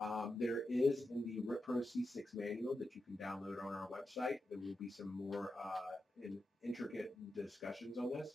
Um, there is in the RIP Pro C6 manual that you can download on our website. There will be some more uh, in intricate discussions on this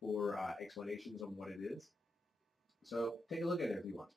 or uh, explanations on what it is. So take a look at it if you want.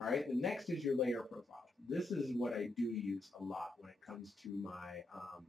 All right, the next is your layer profile. This is what I do use a lot when it comes to my um,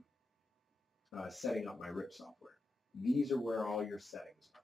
uh, setting up my RIP software. These are where all your settings are.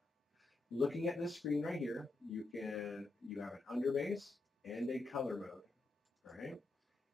Looking at this screen right here, you can you have an underbase and a color mode, all right?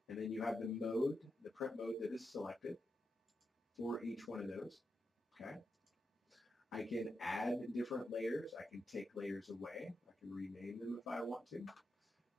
And then you have the mode, the print mode that is selected for each one of those, okay? I can add different layers. I can take layers away. I can rename them if I want to.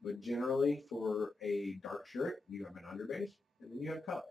But generally, for a dark shirt, you have an underbase, and then you have color.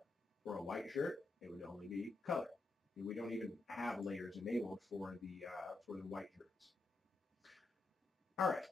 For a white shirt, it would only be color. We don't even have layers enabled for the uh, for the white shirts. All right.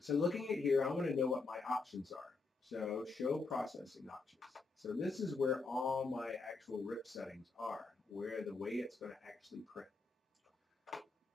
So looking at here, I want to know what my options are. So show processing options. So this is where all my actual RIP settings are, where the way it's going to actually print.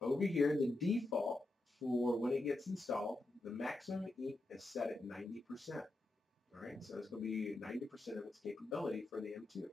Over here, the default for when it gets installed, the maximum ink is set at 90%. All right, so it's going to be 90% of its capability for the M2.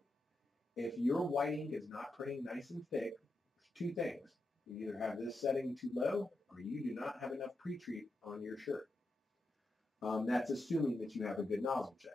If your white ink is not printing nice and thick, two things. You either have this setting too low or you do not have enough pre-treat on your shirt. Um, that's assuming that you have a good nozzle check.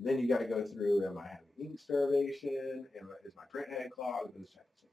Then you got to go through, am I having ink starvation? Am I, is my print head clogged? Those types of things.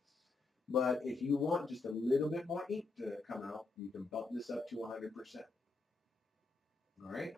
But if you want just a little bit more ink to come out, you can bump this up to 100%. All right.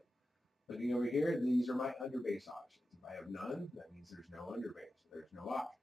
Looking over here, these are my underbase options. If I have none, that means there's no underbase. There's no options.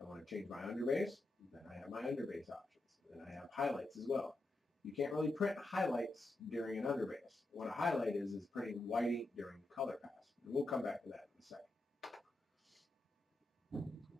I want to change my underbase, then I have my underbase options. Then I have highlights as well. You can't really print highlights during an underbase. What a highlight is, is printing white ink during the color pass. And we'll come back to that in a second.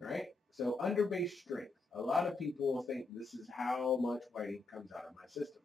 All right, so underbase strength. A lot of people will think this is how much white ink comes out of my system.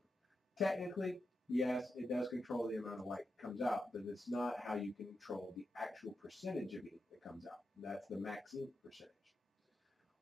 Technically, yes, it does control the amount of white that comes out, but it's not how you control the actual percentage of ink that comes out. That's the max ink percentage.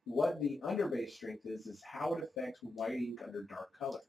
What the underbase strength is, is how it affects white ink under dark colors.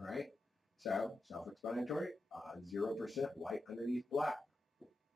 All right, so self-explanatory, 0% uh, white underneath black.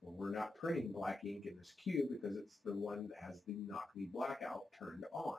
Well, we're not printing black ink in this queue because it's the one that has the knock me blackout turned on.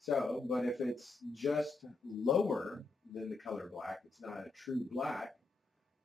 So, but if it's just lower than the color black, it's not a true black,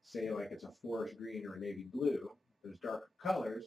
say like it's a forest green or a navy blue, those darker colors,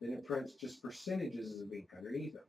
then it prints just percentages of ink underneath them.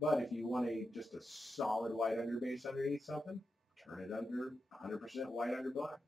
But if you want a just a solid white underbase underneath something, turn it under 100% white under black.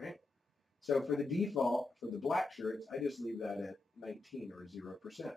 Right? So for the default, for the black shirts, I just leave that at 19 or 0%.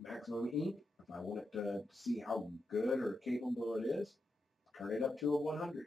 Maximum ink, if I want it to see how good or capable it is, turn it up to a 100.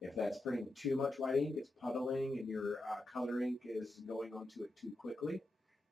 If that's printing too much white ink, it's puddling and your uh, color ink is going onto it too quickly,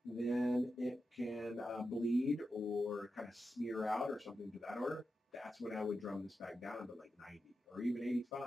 then it can uh, bleed or kind of smear out or something to that order. That's when I would drum this back down to like 90 or even 85.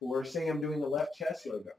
Or say I'm doing the left chest logo.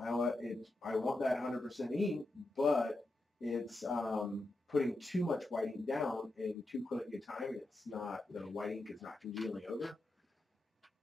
I want, it, I want that 100% ink, but it's um, putting too much white ink down in too quick a time. It's not, the white ink is not congealing over.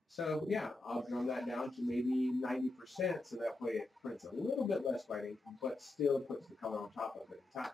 So yeah, I'll drum that down to maybe 90% so that way it prints a little bit less white ink, but still puts the color on top of it.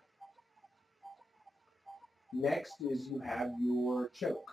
Next is you have your choke.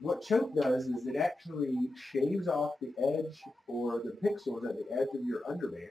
What choke does is it actually shaves off the edge or the pixels at the edge of your underbase.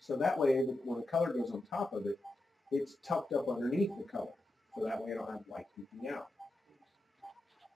So that way, when the color goes on top of it, it's tucked up underneath the color. So that way I don't have light peeking out.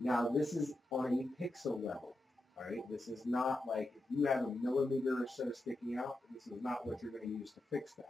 Now this is on a pixel level. All right, this is not like if you have a millimeter or so sticking out, this is not what you're going to use to fix that.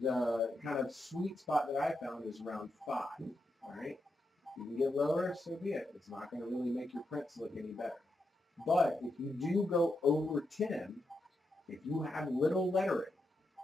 The kind of sweet spot that I found is around 5. All right, you can get lower, so be it. It's not going to really make your prints look any better. But if you do go over 10, if you have little lettering,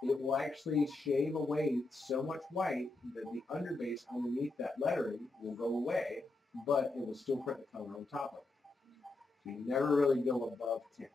it will actually shave away so much white that the underbase underneath that lettering will go away, but it will still print the color on top of it. You never really go above 10.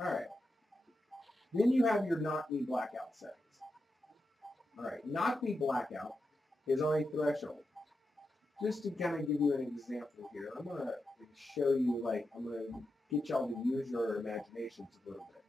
All right. Then you have your knock me blackout settings. All right, knock me blackout is on a threshold. Just to kind of give you an example here, I'm going to show you, like, I'm going to get y'all to use your imaginations a little bit.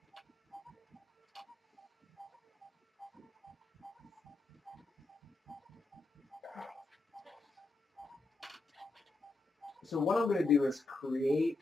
So what I'm going to do is create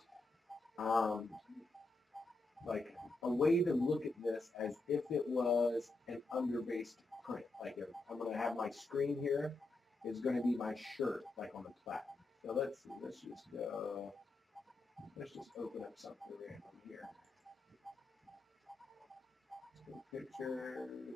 um, like a way to look at this as if it was an underbased print. Like if I'm going to have my screen here is going to be my shirt, like on the platinum. So let's see, let's just go, let's just open up something random here. Let's go pictures.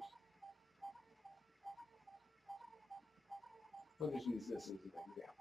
We'll just use this as an example.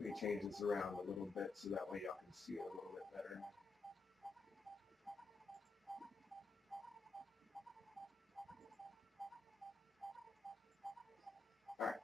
Let me change this around a little bit so that way y'all can see it a little bit better. Alright.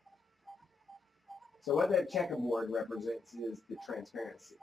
So what that checkerboard represents is the transparency.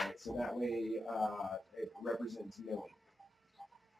Alright, so that way uh, it represents knowing.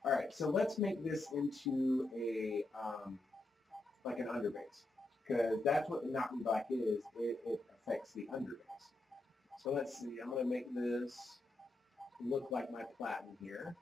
Alright, so let's make this into a, um, like an underbase because that's what the Napi Black is. It, it affects the underbase. So let's see. I'm going to make this look like my platen here.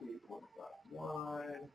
Three point five.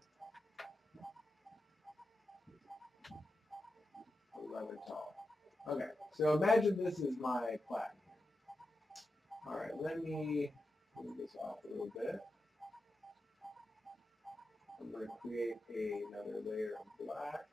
Eleven tall. Okay, so imagine this is my platen. All right, let me move this off a little bit. I'm going to create another layer of black.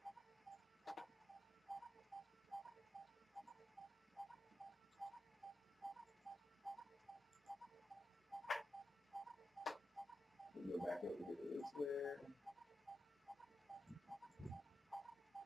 Go back over to this layer.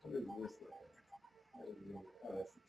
What is this layer? That is Oh, that's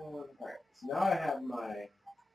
Alright, so now I have my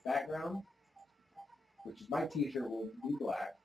background, which is my t-shirt will be black.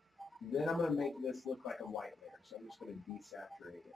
Then I'm going to make this look like a white layer, so I'm just going to desaturate it.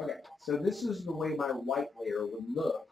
Okay, so this is the way my white layer would look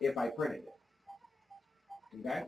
if I printed it. Okay?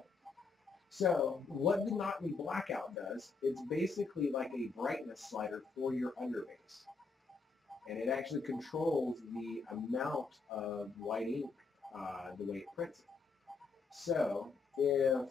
So what the Knock Me Blackout does, it's basically like a brightness slider for your underbase. And it actually controls the amount of white ink uh, the way it prints it. So if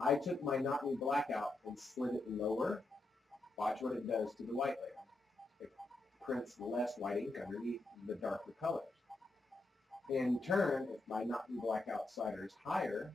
I took my Knock Me Blackout and slid it lower, watch what it does to the white layer It prints less white ink underneath the darker colors. In turn, if my not be blackout slider is higher,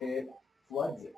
it floods it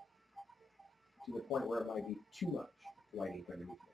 to the point where it might be too much white ink underneath it.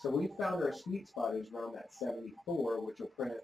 So we found our sweet spot is around that 74, which will print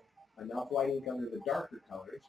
enough white ink under the darker colors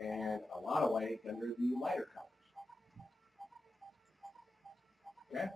and a lot of white ink under the lighter colors. Okay?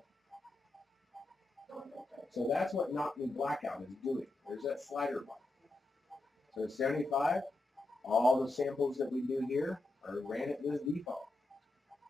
So that's what Me Blackout is doing. There's that slider bar. So 75, all the samples that we do here are ran at this default.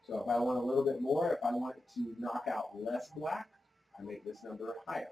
So if I want a little bit more, if I want to knock out less black, I make this number higher.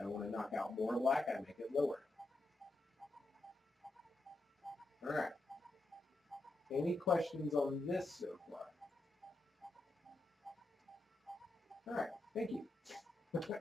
I want to knock out more black, I make it lower. Alright. Any questions on this so far? Alright, thank you.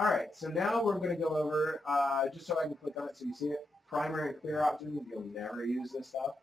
Alright, so now we're going to go over, uh, just so I can click on it so you see it, primary and clear options. You'll never use this stuff.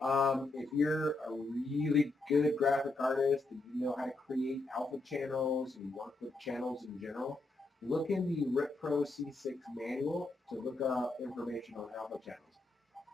Um, if you're a really good graphic artist and you know how to create alpha channels and work with channels in general, look in the RIP Pro C6 manual to look up information on alpha channels.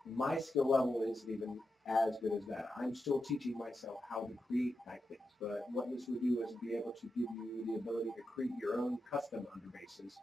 My skill level isn't even as good as that. I'm still teaching myself how to create type things, but what this would do is be able to give you the ability to create your own custom underbases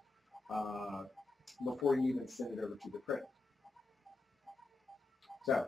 uh, before you even send it over to the print. So,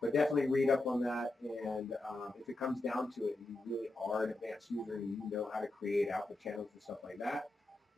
but definitely read up on that, and um, if it comes down to it, you really are an advanced user and you know how to create alpha channels and stuff like that,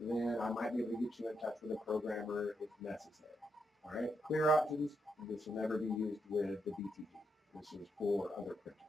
then I might be able to get you in touch with a programmer if necessary. All right, clear options, this will never be used with the DTG. This is for other printers.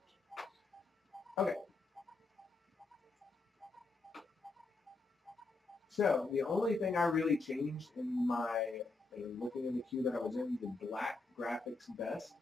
Okay. So the only thing I really changed in my, in looking in the queue that I was in, the black graphics best,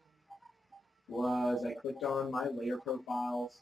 was I clicked on my layer profiles.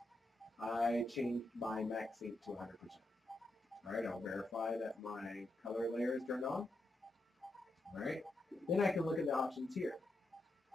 I changed my max ink to 100%. All right, I'll verify that my color layer is turned on. All right, then I can look at the options here.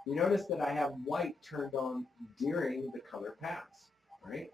You notice that I have white turned on during the color pass, right?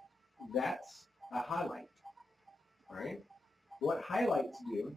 That's a highlight, right? What highlights do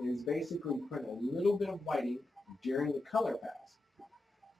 is basically print a little bit of whiting during the color pass.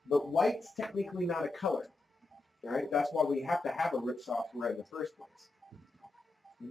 But white's technically not a color, right? That's why we have to have a RIP software in the first place.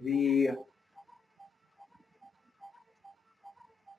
The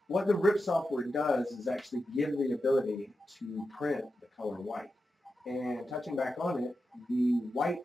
what the RIP software does is actually give the ability to print the color white. And touching back on it, the white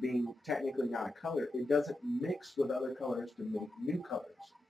being technically not a color. It doesn't mix with other colors to make new colors,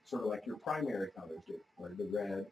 sort of like your primary colors do, like the red,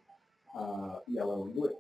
uh, yellow, and blue.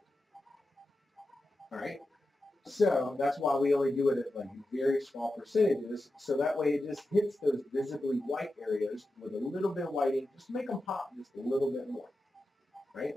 All right. So that's why we only do it at like very small percentages, so that way it just hits those visibly white areas with a little bit of whiting, just make them pop just a little bit more right?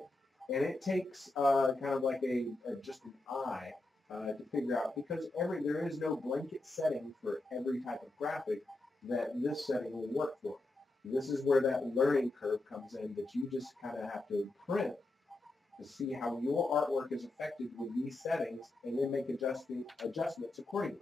And it takes uh, kind of like a, a just an eye uh, to figure out because every there is no blanket setting for every type of graphic that this setting will work for. This is where that learning curve comes in that you just kind of have to print to see how your artwork is affected with these settings and then make adjusting adjustments accordingly.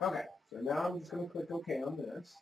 Okay, so now I'm just going to click OK on this.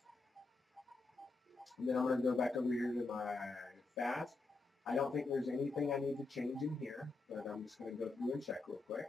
And then I'm going to go back over here to my fast. I don't think there's anything I need to change in here, but I'm just going to go through and check real quick.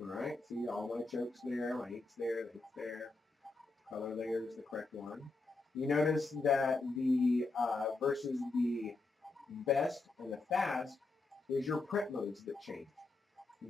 Alright, see all my chokes there, my inks there, the inks there. Color layer is the correct one. You notice that the uh, versus the best and the fast is your print modes that change.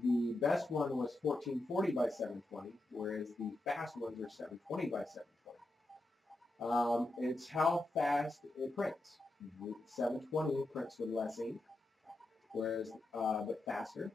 The best one was 1440 by 720, whereas the fast ones are 720 by 720. Um, it's how fast it prints. 720 prints with less ink, whereas uh, but faster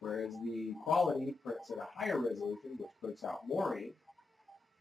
whereas the quality prints at a higher resolution, which puts out more ink,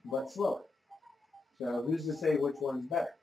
but slower. So who's to say which one's better?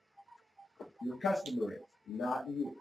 Your customer is, not you.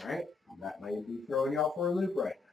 Alright? That might be throwing y'all for a loop right now.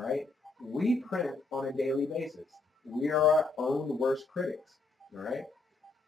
Alright? We print on a daily basis. We are our own worst critics. Alright?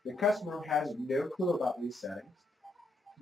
The customer has no clue about these settings.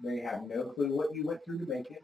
They have no clue what you went through to make it,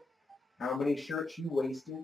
how many shirts you wasted,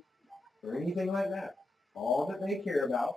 or anything like that. All that they care about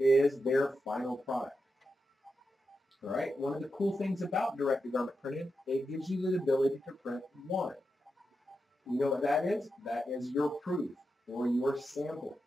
is their final product. All right. One of the cool things about direct-to-garment printing, it gives you the ability to print one. You know what that is? That is your proof or your sample.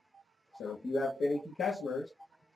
So if you have finicky customers,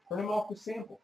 print them off the sample.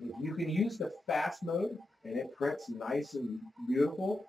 If you can use the fast mode and it prints nice and beautiful,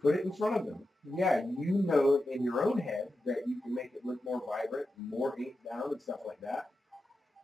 put it in front of them. Yeah, you know in your own head that you can make it look more vibrant, more ink down and stuff like that.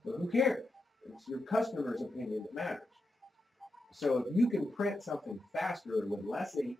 But who cares? It's your customer's opinion that matters. So if you can print something faster with less ink,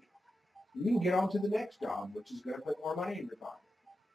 you can get on to the next job, which is going to put more money in your pocket.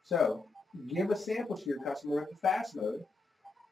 So give a sample to your customer in the fast mode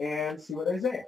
and see what they say.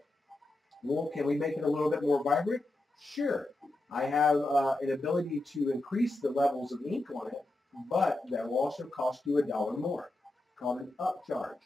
Well, can we make it a little bit more vibrant? Sure. I have uh, an ability to increase the levels of ink on it, but that will also cost you a dollar more, called an upcharge.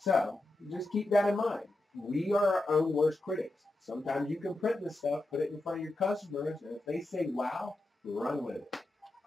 so just keep that in mind. We are our own worst critics. Sometimes you can print this stuff, put it in front of your customers, and if they say, wow, run with it.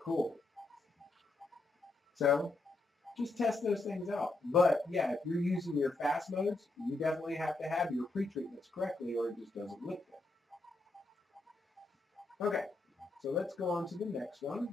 Cool. So just test those things out. But yeah, if you're using your fast modes, you definitely have to have your pre-treatments correctly or it just doesn't look good. Okay, so let's go on to the next one.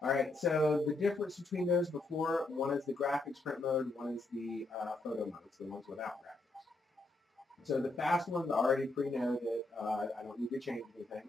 All right, so the difference between those before, one is the graphics print mode, one is the uh, photo mode, the ones without graphics. So the fast ones already pre-know that uh, I don't need to change anything.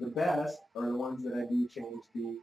The best are the ones that I do change the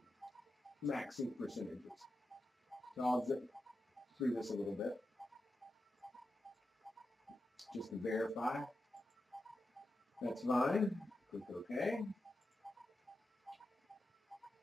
max ink percentages. So I'll zip through this a little bit just to verify. That's fine. Click OK.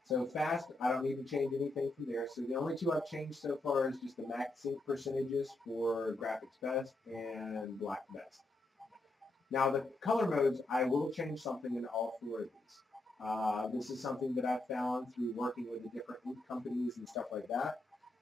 So fast, I don't need to change anything from there. So the only two I've changed so far is just the max ink percentages for graphics best and black best. Now the color modes, I will change something in all four of these. Uh, this is something that I've found through working with the different ink companies and stuff like that,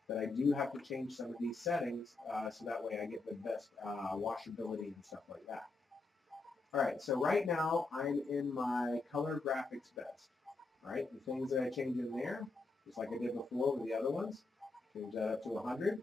that I do have to change some of these settings uh, so that way I get the best uh, washability and stuff like that. Alright, so right now I'm in my color graphics best. Alright, the things that I change in there, just like I did before with the other ones, change that up to 100.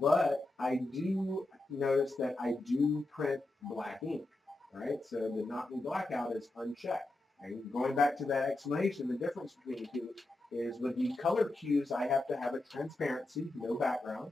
But I do notice that I do print black ink. All right, so the Knock Me Blackout is unchecked. And going back to that explanation, the difference between the two is with the color queues, I have to have a transparency, no background.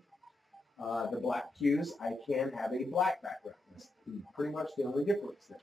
Uh, the black queues, I can have a black background. That's pretty much the only difference there.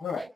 All right.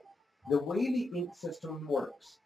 The way the ink system works,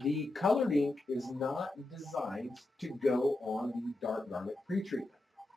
the colored ink is not designed to go on the dark garment pretreatment,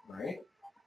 right?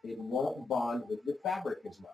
It won't bond with the fabric as well.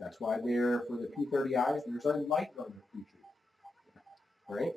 That's why there, for the P30Is, there's a light garment pretreatment, right?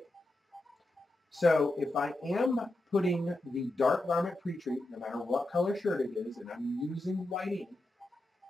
So if I am putting the dark garment pre-treat, no matter what color shirt it is, and I'm using white ink,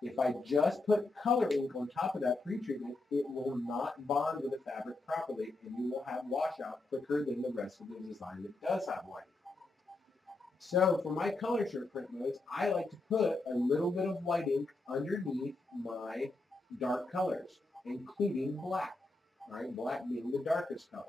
if I just put color ink on top of that pre-treatment, it will not bond with the fabric properly, and you will have washout quicker than the rest of the design that does have white. So for my color shirt print modes, I like to put a little bit of white ink underneath my dark colors, including black. Right, black being the darkest color.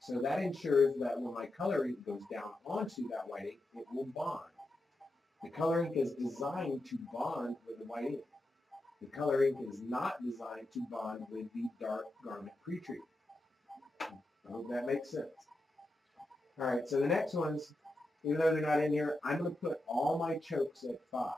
So that ensures that when my color ink goes down onto that white ink, it will bond. The color ink is designed to bond with the white ink. The color ink is not designed to bond with the dark garment pre-treat. I hope that makes sense. All right, so the next ones, even though they're not in here, I'm going to put all my chokes at 5,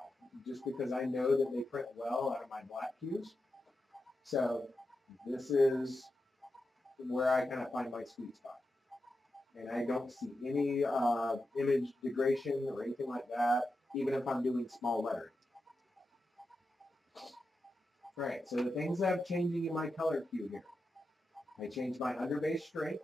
just because I know that they print well out of my black queues. So this is where I kind of find my sweet spot. And I don't see any uh, image degradation or anything like that, even if I'm doing small lettering. Alright, so the things I'm changing in my color queue here. I change my underbase strength.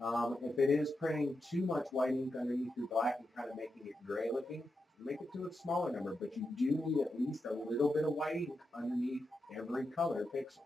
Um, if it is printing too much white ink underneath your black and kind of making it gray looking, make it to a smaller number, but you do need at least a little bit of white ink underneath every color pixel.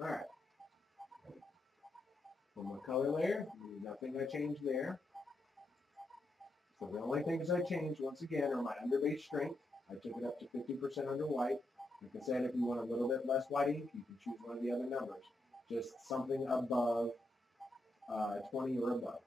Alright. For my color layer, nothing I changed there. So the only things I changed, once again, are my underbase strength. I took it up to 50% under white. Like I said, if you want a little bit less white ink, you can choose one of the other numbers. Just something above uh, 20 or above.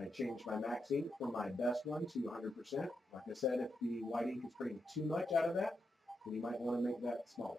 I changed my max ink from my best one to 100%. Like I said, if the white ink is printing too much out of that, then you might want to make that smaller.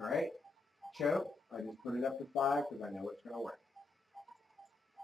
Alright, choke, I just put it up to 5 because I know it's going to work.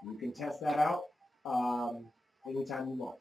You can test that out um, anytime you want.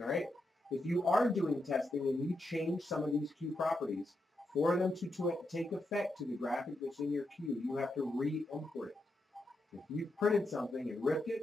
Alright, if you are doing testing and you change some of these queue properties, for them to, to take effect to the graphic that's in your queue, you have to re-import it. If you've printed something and ripped it,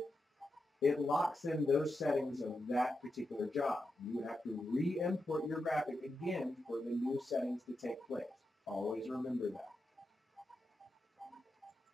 it locks in those settings of that particular job. You would have to re-import your graphic again for the new settings to take place. Always remember that.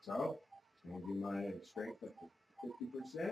So, changing my strength up to 50%.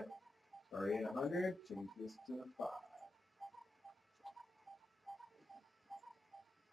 Sorry, at 100, change this to 5.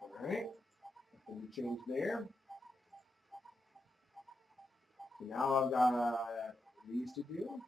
Alright, nothing to change there. So now I've got uh, these to do.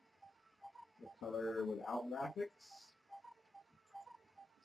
Color without graphics.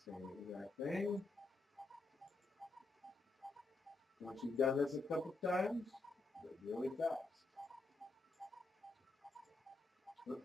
Same exact thing. Once you've done this a couple times, go really fast. Oops.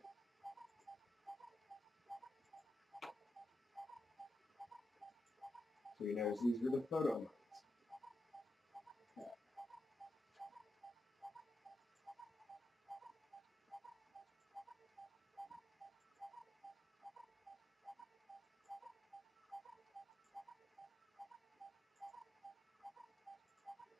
So you notice these were the photo modes.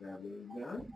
Done.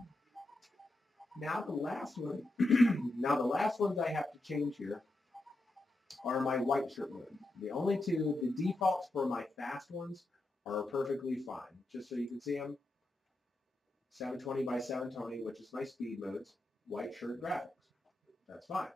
Now the last one, now the last ones I have to change here are my white shirt modes. The only two, the defaults for my fast ones are perfectly fine. Just so you can see them, 720 by 720, which is my speed modes, white shirt graphics. That's fine.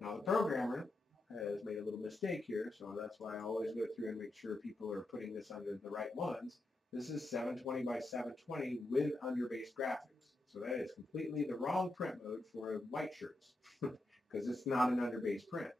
Now the programmer has made a little mistake here, so that's why I always go through and make sure people are putting this under the right ones. This is 720 by 720 with underbase graphics. So that is completely the wrong print mode for white shirts because it's not an underbase print.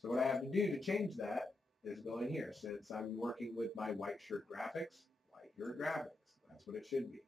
So what I have to do to change that is go in here. Since I'm working with my white shirt graphics, white shirt graphics. That's what it should be.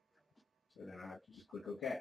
So then I have to just click OK.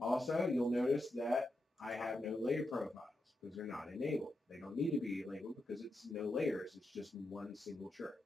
Also, you'll notice that I have no layer profiles because they're not enabled. They don't need to be enabled because it's no layers. It's just one single shirt.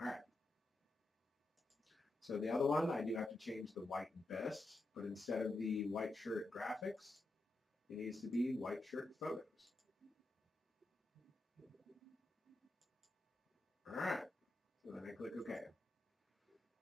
All right. So the other one, I do have to change the white best, but instead of the white shirt graphics, it needs to be white shirt photos. All right. So then I click OK.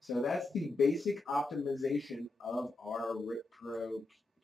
So that's the basic optimization of our RIP Pro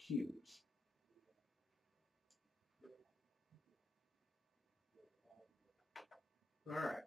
queues. All right.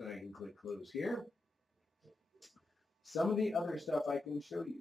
So I can click close here. Some of the other stuff I can show you.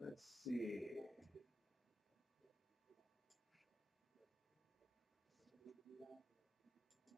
Let's see.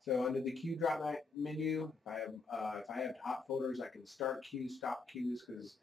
So under the queue drop menu, if I have uh, if I have hot folders, I can start queues, stop queues, because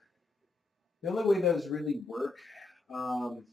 the only way those really work um,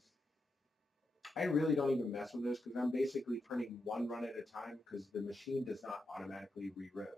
I really don't even mess with those because I'm basically printing one run at a time because the machine does not automatically reload.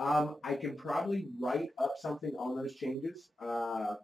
Um, I can probably write up something on those changes. Uh,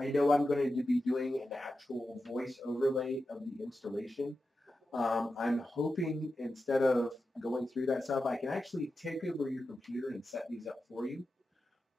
I know I'm going to be doing an actual voice overlay of the installation. Um, I'm hoping instead of going through that stuff, I can actually take over your computer and set these up for you.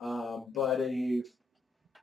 Um, but if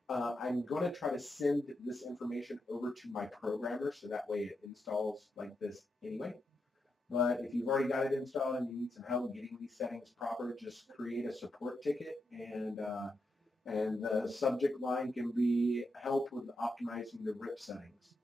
uh, I'm going to try to send this information over to my programmer so that way it installs like this anyway. But if you've already got it installed and you need some help getting these settings proper, just create a support ticket and uh, and the subject line can be help with optimizing the RIP settings.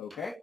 Okay.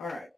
All right.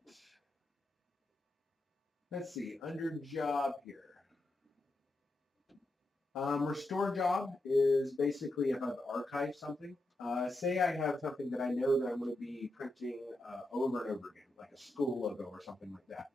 Let's see, under job here. Um, restore job is basically if I've archived something. Uh, say I have something that I know that I'm going to be printing uh, over and over again, like a school logo or something like that.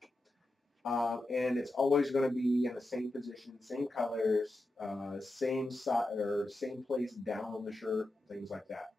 Uh, and it's always going to be in the same position, same colors, uh, same size or same place down on the shirt, things like that.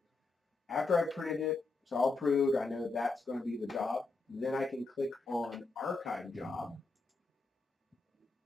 After I've printed it, it's all approved, I know that's going to be the job. Then I can click on Archive Job.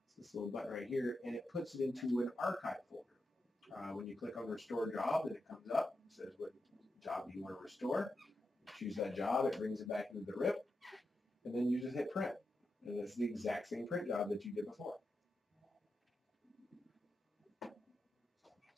It's this little button right here, and it puts it into an archive folder. Uh, when you click on Restore Job, then it comes up, says what job you want to restore. Choose that job, it brings it back into the RIP, and then you just hit print. And it's the exact same print job that you did before.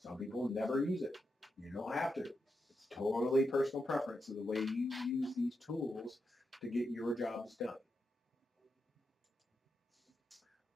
Some people never use it. You don't have to. It's totally personal preference of the way you use these tools to get your jobs done.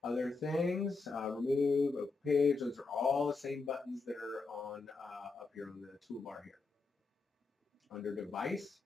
Other things, uh, remove, a page, those are all the same buttons that are on uh, here on the toolbar here. Under device,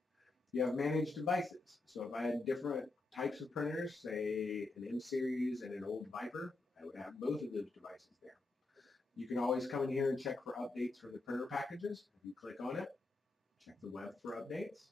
you have manage devices. So if I had different types of printers, say an M-Series and an old Viper, I would have both of those devices there. You can always come in here and check for updates from the printer packages. If you click on it, check the web for updates.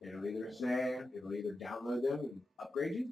It'll either say, it'll either download them and upgrade you,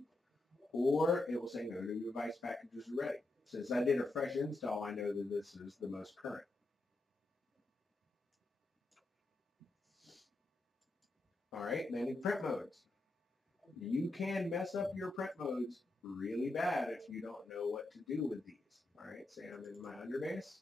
or it will say no new device packages are ready. Since I did a fresh install, I know that this is the most current. All right, manage print modes. You can mess up your print modes really bad if you don't know what to do with these. All right, say I'm in my underbase.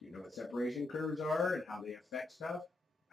Do you know what separation curves are and how they affect stuff?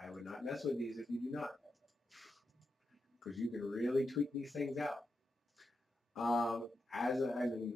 I would not mess with these if you do not because you can really tweak these things out. Um, as a, I mean,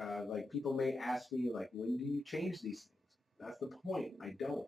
uh, like people may ask me, like, when do you change these things? That's the point. I don't.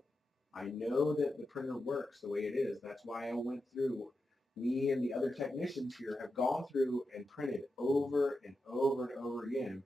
I know that the printer works the way it is. That's why I went through. Me and the other technicians here have gone through and printed over and over and over again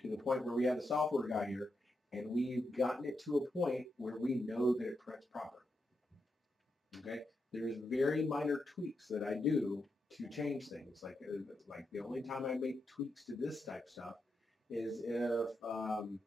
to the point where we have the software guy here and we've gotten it to a point where we know that it prints proper. Okay? there's very minor tweaks that I do to change things. Like uh, like the only time I make tweaks to this type stuff is if um,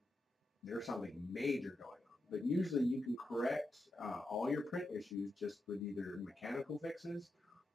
there's something major going. But usually you can correct uh, all your print issues just with either mechanical fixes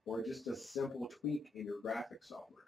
or just a simple tweak in your graphic software.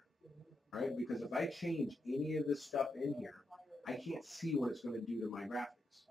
Right? Because if I change any of this stuff in here, I can't see what it's going to do to my graphics.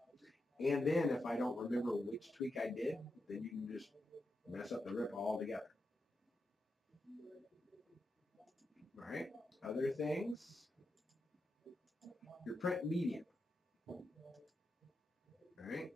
And then if I don't remember which tweak I did, then you can just mess up the RIP altogether. All right, other things. Your print medium. All right.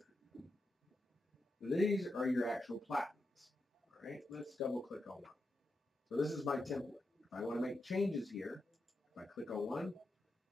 These are your actual platens. All right, let's double click on one. So this is my template. If I want to make changes here, if I click on one,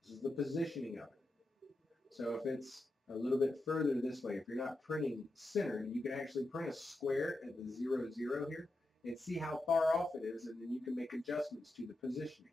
this is the positioning of it. So if it's a little bit further this way. If you're not printing centered, you can actually print a square at the zero zero here and see how far off it is and then you can make adjustments to the positioning.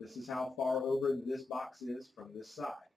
This is how far over this box is from this side.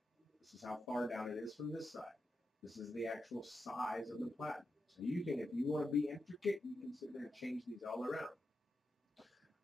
This is how far down it is from this side. This is the actual size of the platen. So you can, if you want to be intricate, you can sit there and change these all around.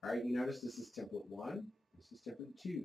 All right, you notice this is template one. This is template two.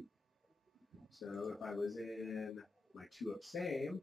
So if I was in my two up same,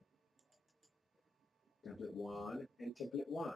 template one, and template one.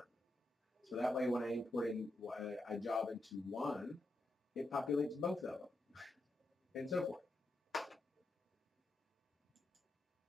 So that way when I import in a job into one, it populates both of them, and so forth.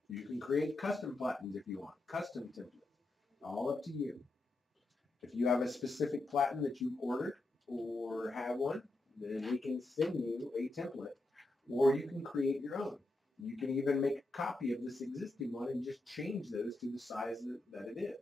You can create custom buttons if you want, custom templates, all up to you. If you have a specific platen that you ordered or have one, then we can send you a template or you can create your own. You can even make a copy of this existing one and just change those to the size that, it is.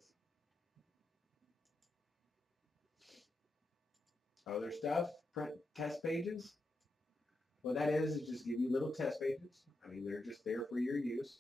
Other stuff, print test pages. What that is, is just give you little test pages. I mean, they're just there for your use.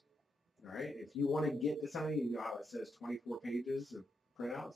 All right. If you want to get to something, you know how it says 24 pages of printouts.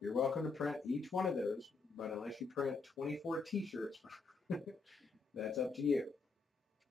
You're welcome to print each one of those, but unless you print 24 t-shirts, that's up to you.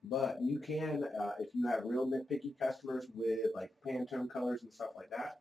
But you can, uh, if you have real nitpicky customers with like Pantone colors and stuff like that,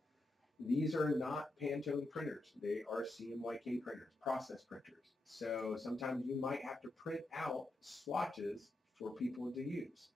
these are not Pantone printers. They are CMYK printers, process printers. So sometimes you might have to print out swatches for people to use.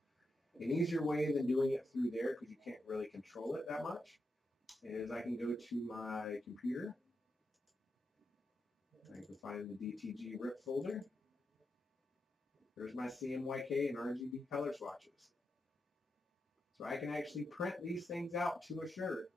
An easier way than doing it through there, because you can't really control it that much, is I can go to my computer. I can find the DTG RIP folder. There's my CMYK and RGB color swatches. So I can actually print these things out to a shirt.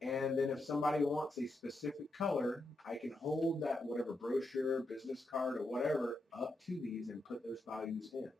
And then if somebody wants a specific color, I can hold that whatever brochure, business card, or whatever up to these and put those values in.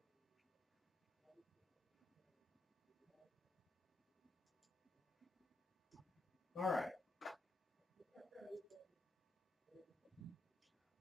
All right.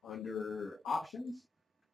Under options,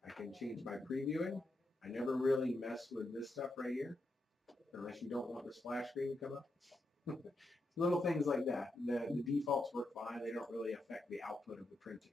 I can change my previewing. I never really mess with this stuff right here, unless you don't want the splash screen to come up. Little things like that. The, the defaults work fine. They don't really affect the output of the printing.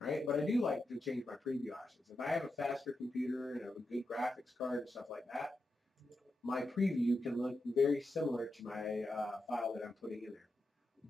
Right? But I do like to change my preview options. If I have a faster computer and have a good graphics card and stuff like that, my preview can look very similar to my uh, file that I'm putting in there.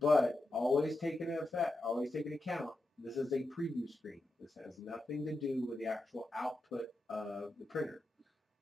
But always take into effect, always take into account, this is a preview screen. This has nothing to do with the actual output of the printer,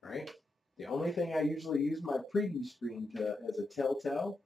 right? The only thing I usually use my preview screen to as a telltale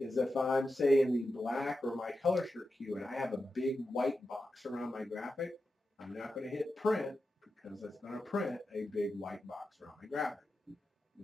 is if I'm, say, in the black or my color shirt queue and I have a big white box around my graphic, I'm not going to hit print because it's going to print a big white box around my graphic.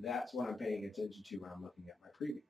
That's what I'm paying attention to when I'm looking at my previews.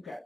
Okay.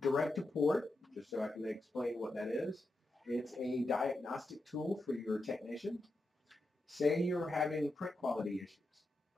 Direct to port, just so I can explain what that is. It's a diagnostic tool for your technician. Say you're having print quality issues.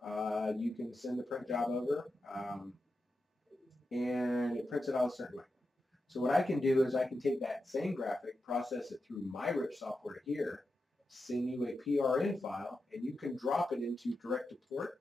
Uh, you can send the print job over um, and it prints it out a certain way. So what I can do is I can take that same graphic, process it through my RIP software here, send you a PRN file, and you can drop it into direct to port,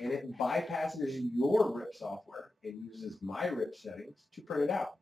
and it bypasses your RIP software and uses my RIP settings to print it out.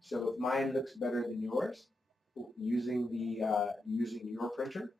So if mine looks better than yours, using the uh, using your printer,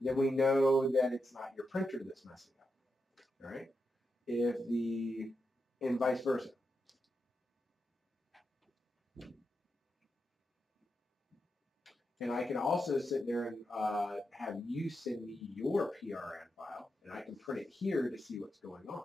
then we know that it's not your printer that's messing up. All right. If the and vice versa. And I can also sit there and uh, have you send me your PRN file, and I can print it here to see what's going on.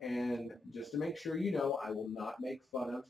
And just to make sure you know, I will not make fun of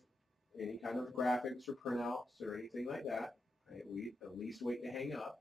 any kind of graphics or printouts or anything like that. Right? We at least wait to hang up.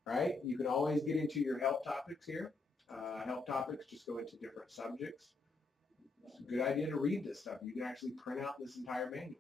right? You can always get into your help topics here. Uh, help topics just go into different subjects. It's a good idea to read this stuff. You can actually print out this entire manual.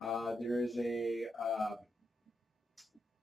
Uh, there is a uh,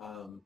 um,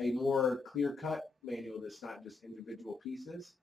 a more clear-cut manual that's not just individual pieces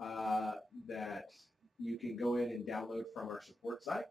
uh, that you can go in and download from our support site.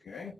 Okay.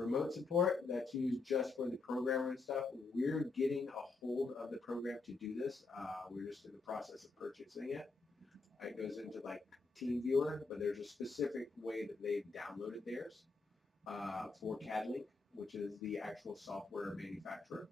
Remote support, that's used just for the programmer and stuff. We're getting a hold of the program to do this. Uh, we're just in the process of purchasing it. It goes into like TeamViewer, but there's a specific way that they've downloaded theirs uh, for CADLink, which is the actual software manufacturer.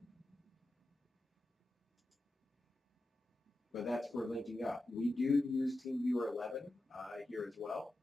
But that's for linking up. We do use TeamViewer 11 uh, here as well.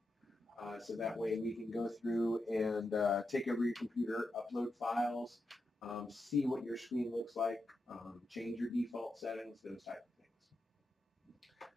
Uh, so that way we can go through and uh, take over your computer, upload files, um, see what your screen looks like, um, change your default settings, those type of things.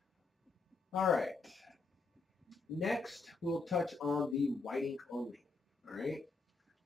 All right. Next, we'll touch on the white ink only. All right.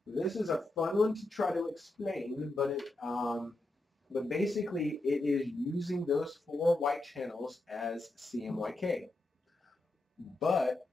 This is a fun one to try to explain, but it, um, but basically it is using those four white channels as CMYK. But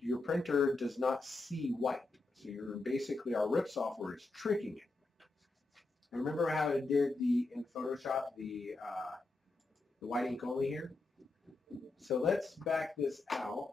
your printer does not see white. So you're basically our RIP software is tricking it. Remember how it did the in Photoshop the uh, the white ink only here? So let's back this out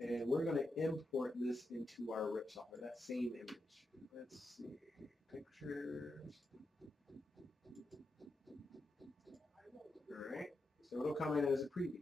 and we're going to import this into our RIP software, that same image. Let's see, pictures. All right, so it'll come in as a preview.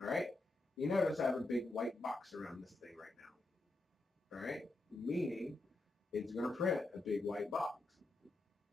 All right, you notice I have a big white box around this thing right now. All right, meaning it's going to print a big white box.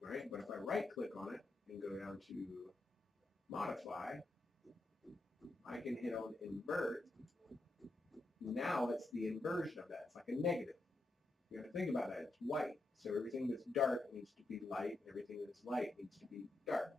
All right, but if I right click on it and go down to modify, I can hit on invert. Now it's the inversion of that. It's like a negative. You got to think about that. It's white. So everything that's dark needs to be light. Everything that's light needs to be dark.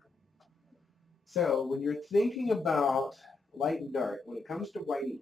So when you're thinking about light and dark, when it comes to white ink,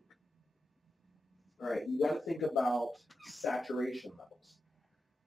all right, you got to think about saturation levels.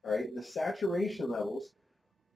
All right, the saturation levels,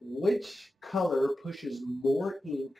which color pushes more ink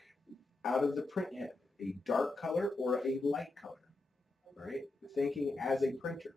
out of the print head? a dark color or a light color. All right, thinking as a printer.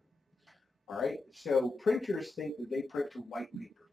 All right, so printers think that they print to white paper.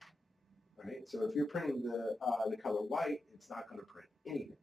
All right, so if you're printing the uh, the color white, it's not going to print anything.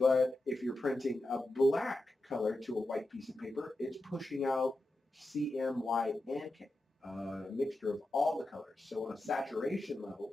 But if you're printing a black color to a white piece of paper, it's pushing out C, M, Y, and K, uh, a mixture of all the colors. So on a saturation level,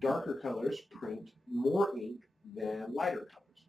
darker colors print more ink than lighter colors.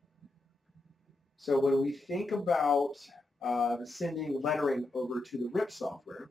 So when we think about uh, sending lettering over to the RIP software,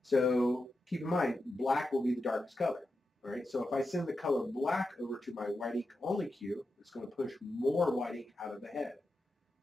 so keep in mind, black will be the darkest color. All right, so if I send the color black over to my white ink only queue, it's going to push more white ink out of the head,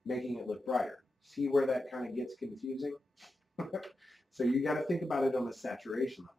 making it look brighter. See where that kind of gets confusing? so you got to think about it on the saturation level.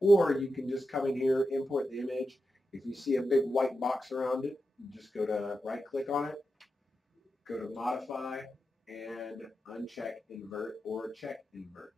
Or you can just come in here, import the image. If you see a big white box around it, just go to right click on it, go to modify and uncheck invert or check invert.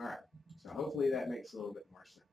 All right, so hopefully that makes a little bit more sense.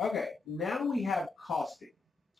Okay, now we have costing.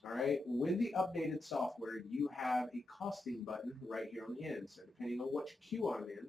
All right, with the updated software, you have a costing button right here on the end. So depending on which queue I'm in,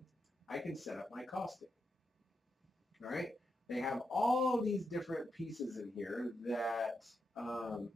I can set up my costing. All right, they have all these different pieces in here that um,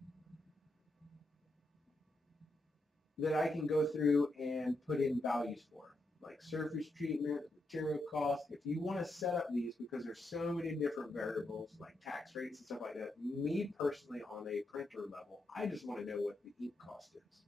that I can go through and put in values for, like surface treatment, material cost. If you want to set up these, because there's so many different variables, like tax rates and stuff like that, me personally on a printer level, I just want to know what the ink cost is.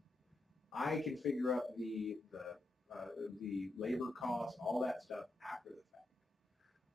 I can figure out the, the, uh, the labor costs, all that stuff after the fact.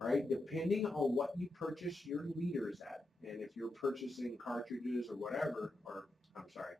All right, depending on what you purchase your liters at, and if you're purchasing cartridges or whatever, or I'm sorry,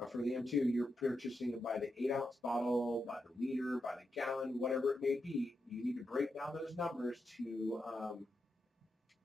uh, for the M2, you're purchasing it by the 8 ounce bottle, by the liter, by the gallon, whatever it may be. You need to break down those numbers to um,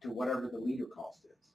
to whatever the liter cost is.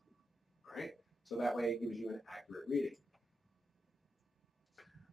All right, so that way it gives you an accurate reading.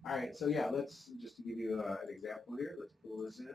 All right, so yeah, let's just to give you uh, an example here. Let's pull this in.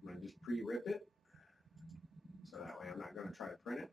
I'm going to just pre-rip it. So that way I'm not to try to print it.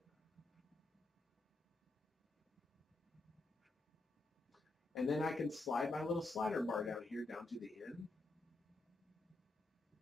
And then I can slide my little slider bar down here down to the end.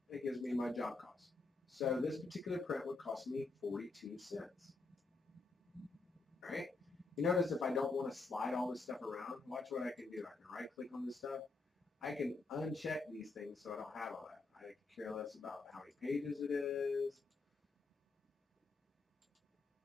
It gives me my job cost. So this particular print would cost me 42 cents. All right. You notice if I don't want to slide all this stuff around, watch what I can do. I can right click on this stuff. I can uncheck these things so I don't have all that. I care less about how many pages it is.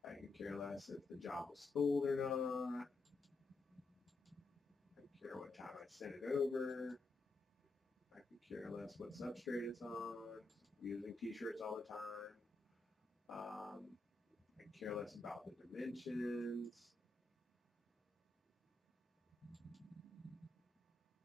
I could care less if the job was spooled or not. I could care what time I sent it over. I could care less what substrate it's on. Using t-shirts all the time. Um, I care less about the dimensions.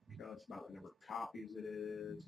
I care less about the number of copies it is.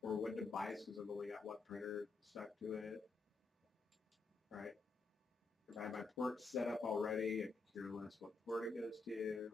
Or what device, because I've only got one printer stuck to it right? If I have my port set up already. I can care less what port it goes to.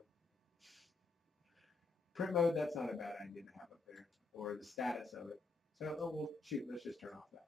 Print mode, that's not a bad idea to have up there, or the status of it. So, oh, well, shoot, let's just turn off that.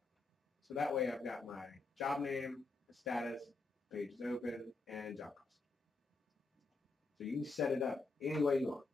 So that way I've got my job name, status, page is open, and job cost. So you can set it up any way you want.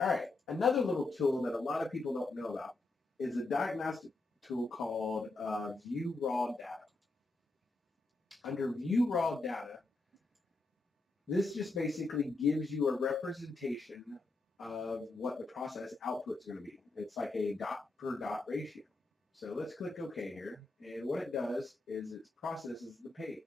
All right, another little tool that a lot of people don't know about is a diagnostic tool called uh, View Raw Data. Under View Raw Data, this just basically gives you a representation of what the process output is going to be. It's like a dot per dot ratio. So let's click OK here. And what it does is it processes the page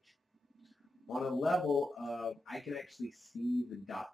on a level of I can actually see the dots.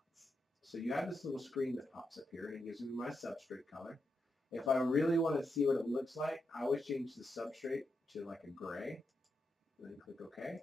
So you have this little screen that pops up here and it gives me my substrate color. If I really want to see what it looks like, I always change the substrate to like a gray and then click OK.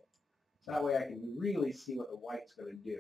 So that way I can really see what the white's going to do.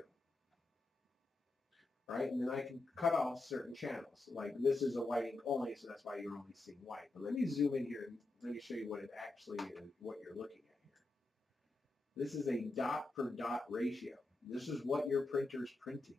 Right, and then I can cut off certain channels. Like this is a white ink only, so that's why you're only seeing white. But let me zoom in here and let me show you what it actually is, what you're looking at here. This is a dot per dot ratio. This is what your printer's printing.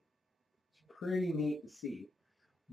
It's pretty neat to see.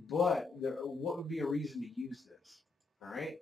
But there, what would be a reason to use this? All right.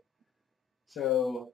So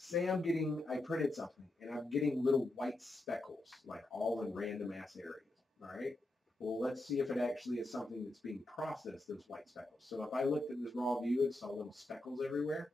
say I'm getting, I printed something and I'm getting little white speckles, like all in random ass areas. All right. Well, let's see if it actually is something that's being processed, those white speckles. So if I looked at this raw view and saw little speckles everywhere,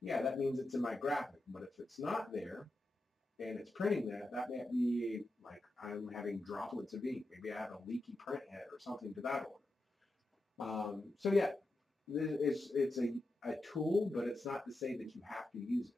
yeah, that means it's in my graphic. But if it's not there and it's printing that, that might be like I'm having droplets of ink. Maybe I have a leaky print head or something to that order. Um, so yeah, it's, it's a, a tool, but it's not to say that you have to use it.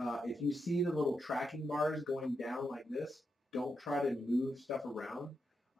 Uh, if you see the little tracking bars going down like this, don't try to move stuff around.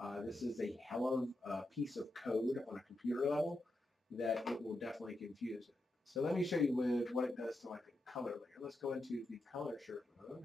Uh, this is a hell of a piece of code on a computer level that it will definitely confuse it. So let me show you with what it does to like a color layer. Let's go into the color shirt mode,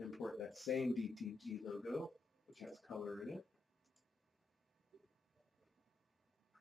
import that same DTG logo, which has color in it.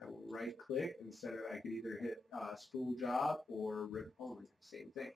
I will right click and it, I could either hit uh, spool job or rip only, same thing.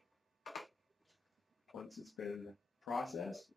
Once it's been processed,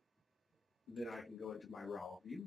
then I can go into my raw view.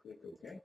Click OK.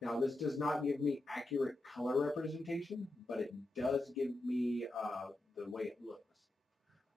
Now this does not give me accurate color representation, but it does give me uh, the way it looks,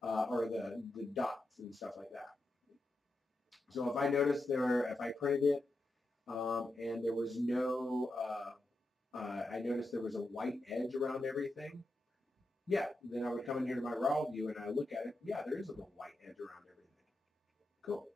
uh, or the, the dots and stuff like that. So if I notice there, if I printed it um, and there was no, uh, uh, I noticed there was a white edge around everything. Yeah, then I would come in here to my raw view and I look at it. Yeah, there is a little white edge around everything. Cool.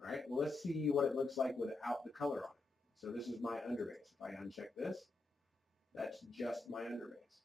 All right, well, let's see what it looks like without the color on it. So this is my underbase. If I uncheck this, that's just my underbase.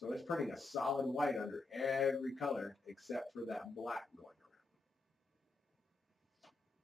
So it's printing a solid white under every color except for that black going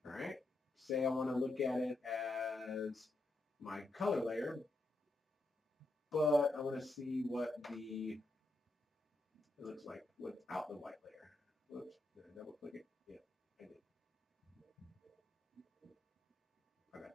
around. All right say I want to look at it as my color layer, but I want to see what the it looks like without the white layer. Whoops, did I double click it? Yeah, I did. Okay.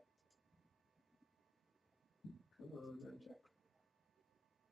Come on, uncheck.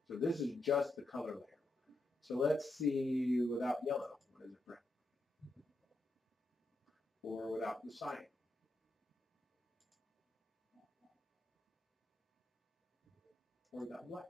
So this is just the color layer. So let's see without yellow, what does it print? Or without the cyan. or that white.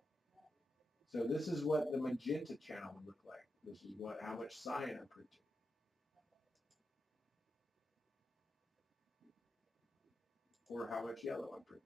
So this is what the magenta channel would look like. This is what how much cyan I'm printing. Or how much yellow I'm printing.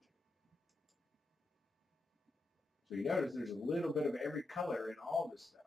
So you notice there's a little bit of every color in all this stuff.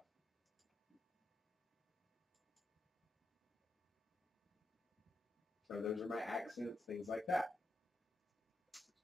So those are my accents, things like that.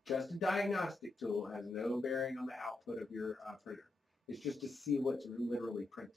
Just a diagnostic tool has no bearing on the output of your uh, printer. It's just to see what's literally printing.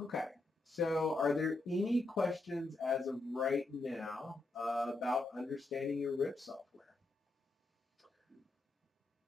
Okay, so are there any questions as of right now uh, about understanding your RIP software?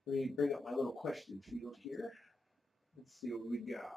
Let me bring up my little question field here. Let's see what we got.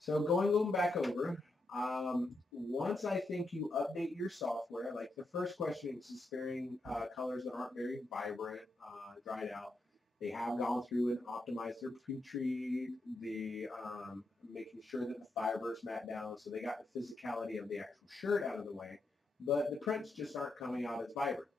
So going back over, um, once I think you update your software, like the first question is sparing uh, colors that aren't very vibrant, uh, dried out, They have gone through and optimized their pre-treat, the um, making sure that the fibers mat down, so they got the physicality of the actual shirt out of the way, but the prints just aren't coming out as vibrant.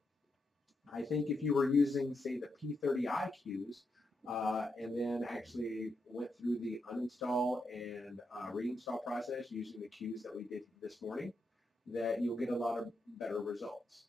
I think if you were using, say, the P30i queues, uh, and then actually went through the uninstall and uh, reinstall process using the queues that we did this morning, that you'll get a lot of better results.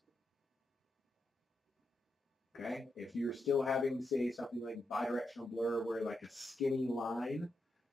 Okay, if you're still having, say, something like bidirectional blur where like a skinny line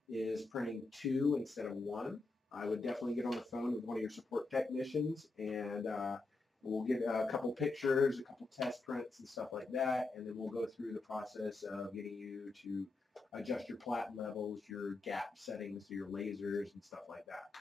is printing two instead of one, I would definitely get on the phone with one of your support technicians and uh, we'll get a couple pictures, a couple test prints and stuff like that, and then we'll go through the process of getting you to adjust your platen levels, your gap settings, your lasers and stuff like that.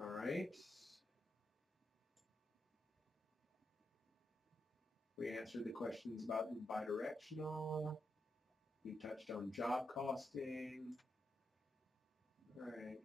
All right. We answered the questions about bidirectional. We touched on job costing. All right.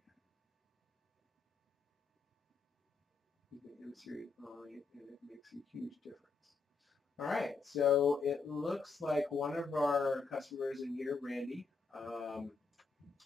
You can series on and it makes a huge difference. All right, so it looks like one of our customers in here, Randy, um,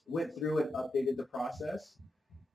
went through and updated the process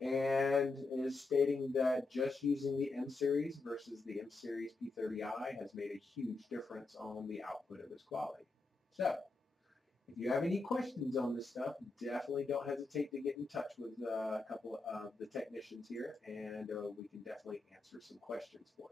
and is stating that just using the M series versus the M series P30i has made a huge difference on the output of his quality. So, if you have any questions on this stuff, definitely don't hesitate to get in touch with uh, a couple of the technicians here, and uh, we can definitely answer some questions for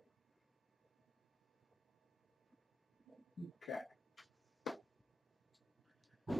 you. Okay.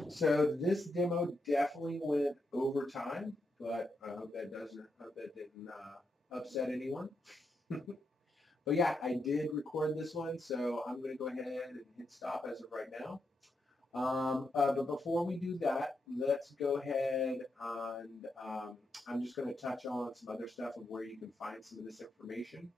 So this demo definitely went over time, but I hope that doesn't, hope that didn't uh, upset anyone. but yeah, I did record this one, so I'm going to go ahead and hit stop as of right now. Um, uh, but before we do that, let's go ahead and um, I'm just going to touch on some other stuff of where you can find some of this information.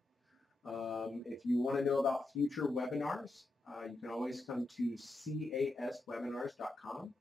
Um, if you want to know about future webinars, uh, you can always come to caswebinars.com.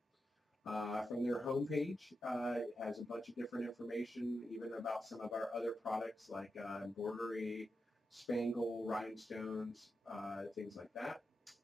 Uh, from their homepage, uh, it has a bunch of different information, even about some of our other products like uh, embroidery, spangle, rhinestones, uh, things like that.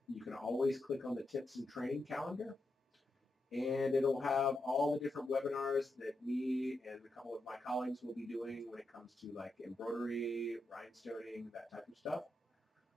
You can always click on the tips and training calendar and it'll have all the different webinars that me and a couple of my colleagues will be doing when it comes to like embroidery, rhinestoning, that type of stuff.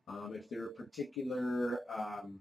Um, if there are particular um,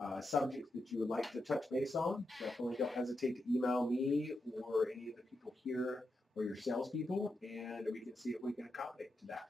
uh, subjects that you would like to touch base on, definitely don't hesitate to email me or any of the people here or your salespeople, and we can see if we can accommodate to that.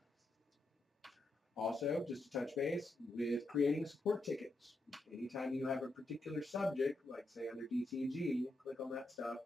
Also, just to touch base with creating support tickets. Anytime you have a particular subject, like say under DTG, click on that stuff.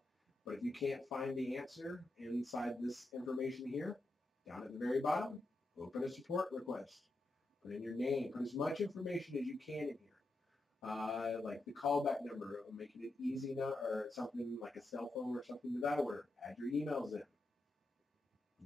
But if you can't find the answer inside this information here, down at the very bottom, open a support request. Put in your name. Put as much information as you can in here. Uh, like the callback number, making it easy, no, or something like a cell phone or something to that order. Add your emails in.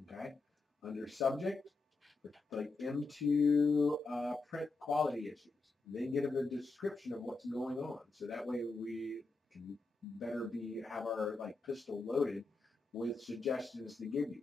Okay. Under subject, like into uh, print quality issues. Then get a description of what's going on, so that way we can better be have our like pistol loaded with suggestions to give you.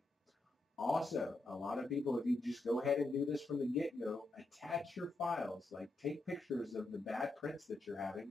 Also, a lot of people, if you just go ahead and do this from the get-go, attach your files, like take pictures of the bad prints that you're having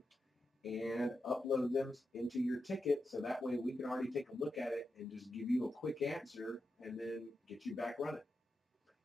and upload them into your ticket so that way we can already take a look at it and just give you a quick answer and then get you back running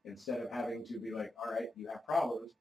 instead of having to be like, all right, you have problems.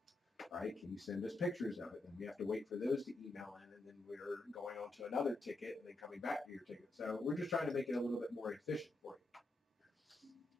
All right, can you send us pictures of it? And we have to wait for those to email in, and then we're going on to another ticket and then coming back to your ticket. So we're just trying to make it a little bit more efficient for you.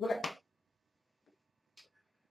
Okay.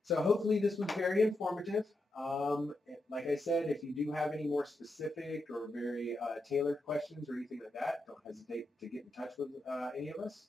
So hopefully this was very informative. Um, like I said, if you do have any more specific or very uh, tailored questions or anything like that, don't hesitate to get in touch with uh, any of us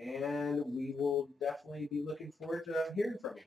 and we will definitely be looking forward to hearing from you.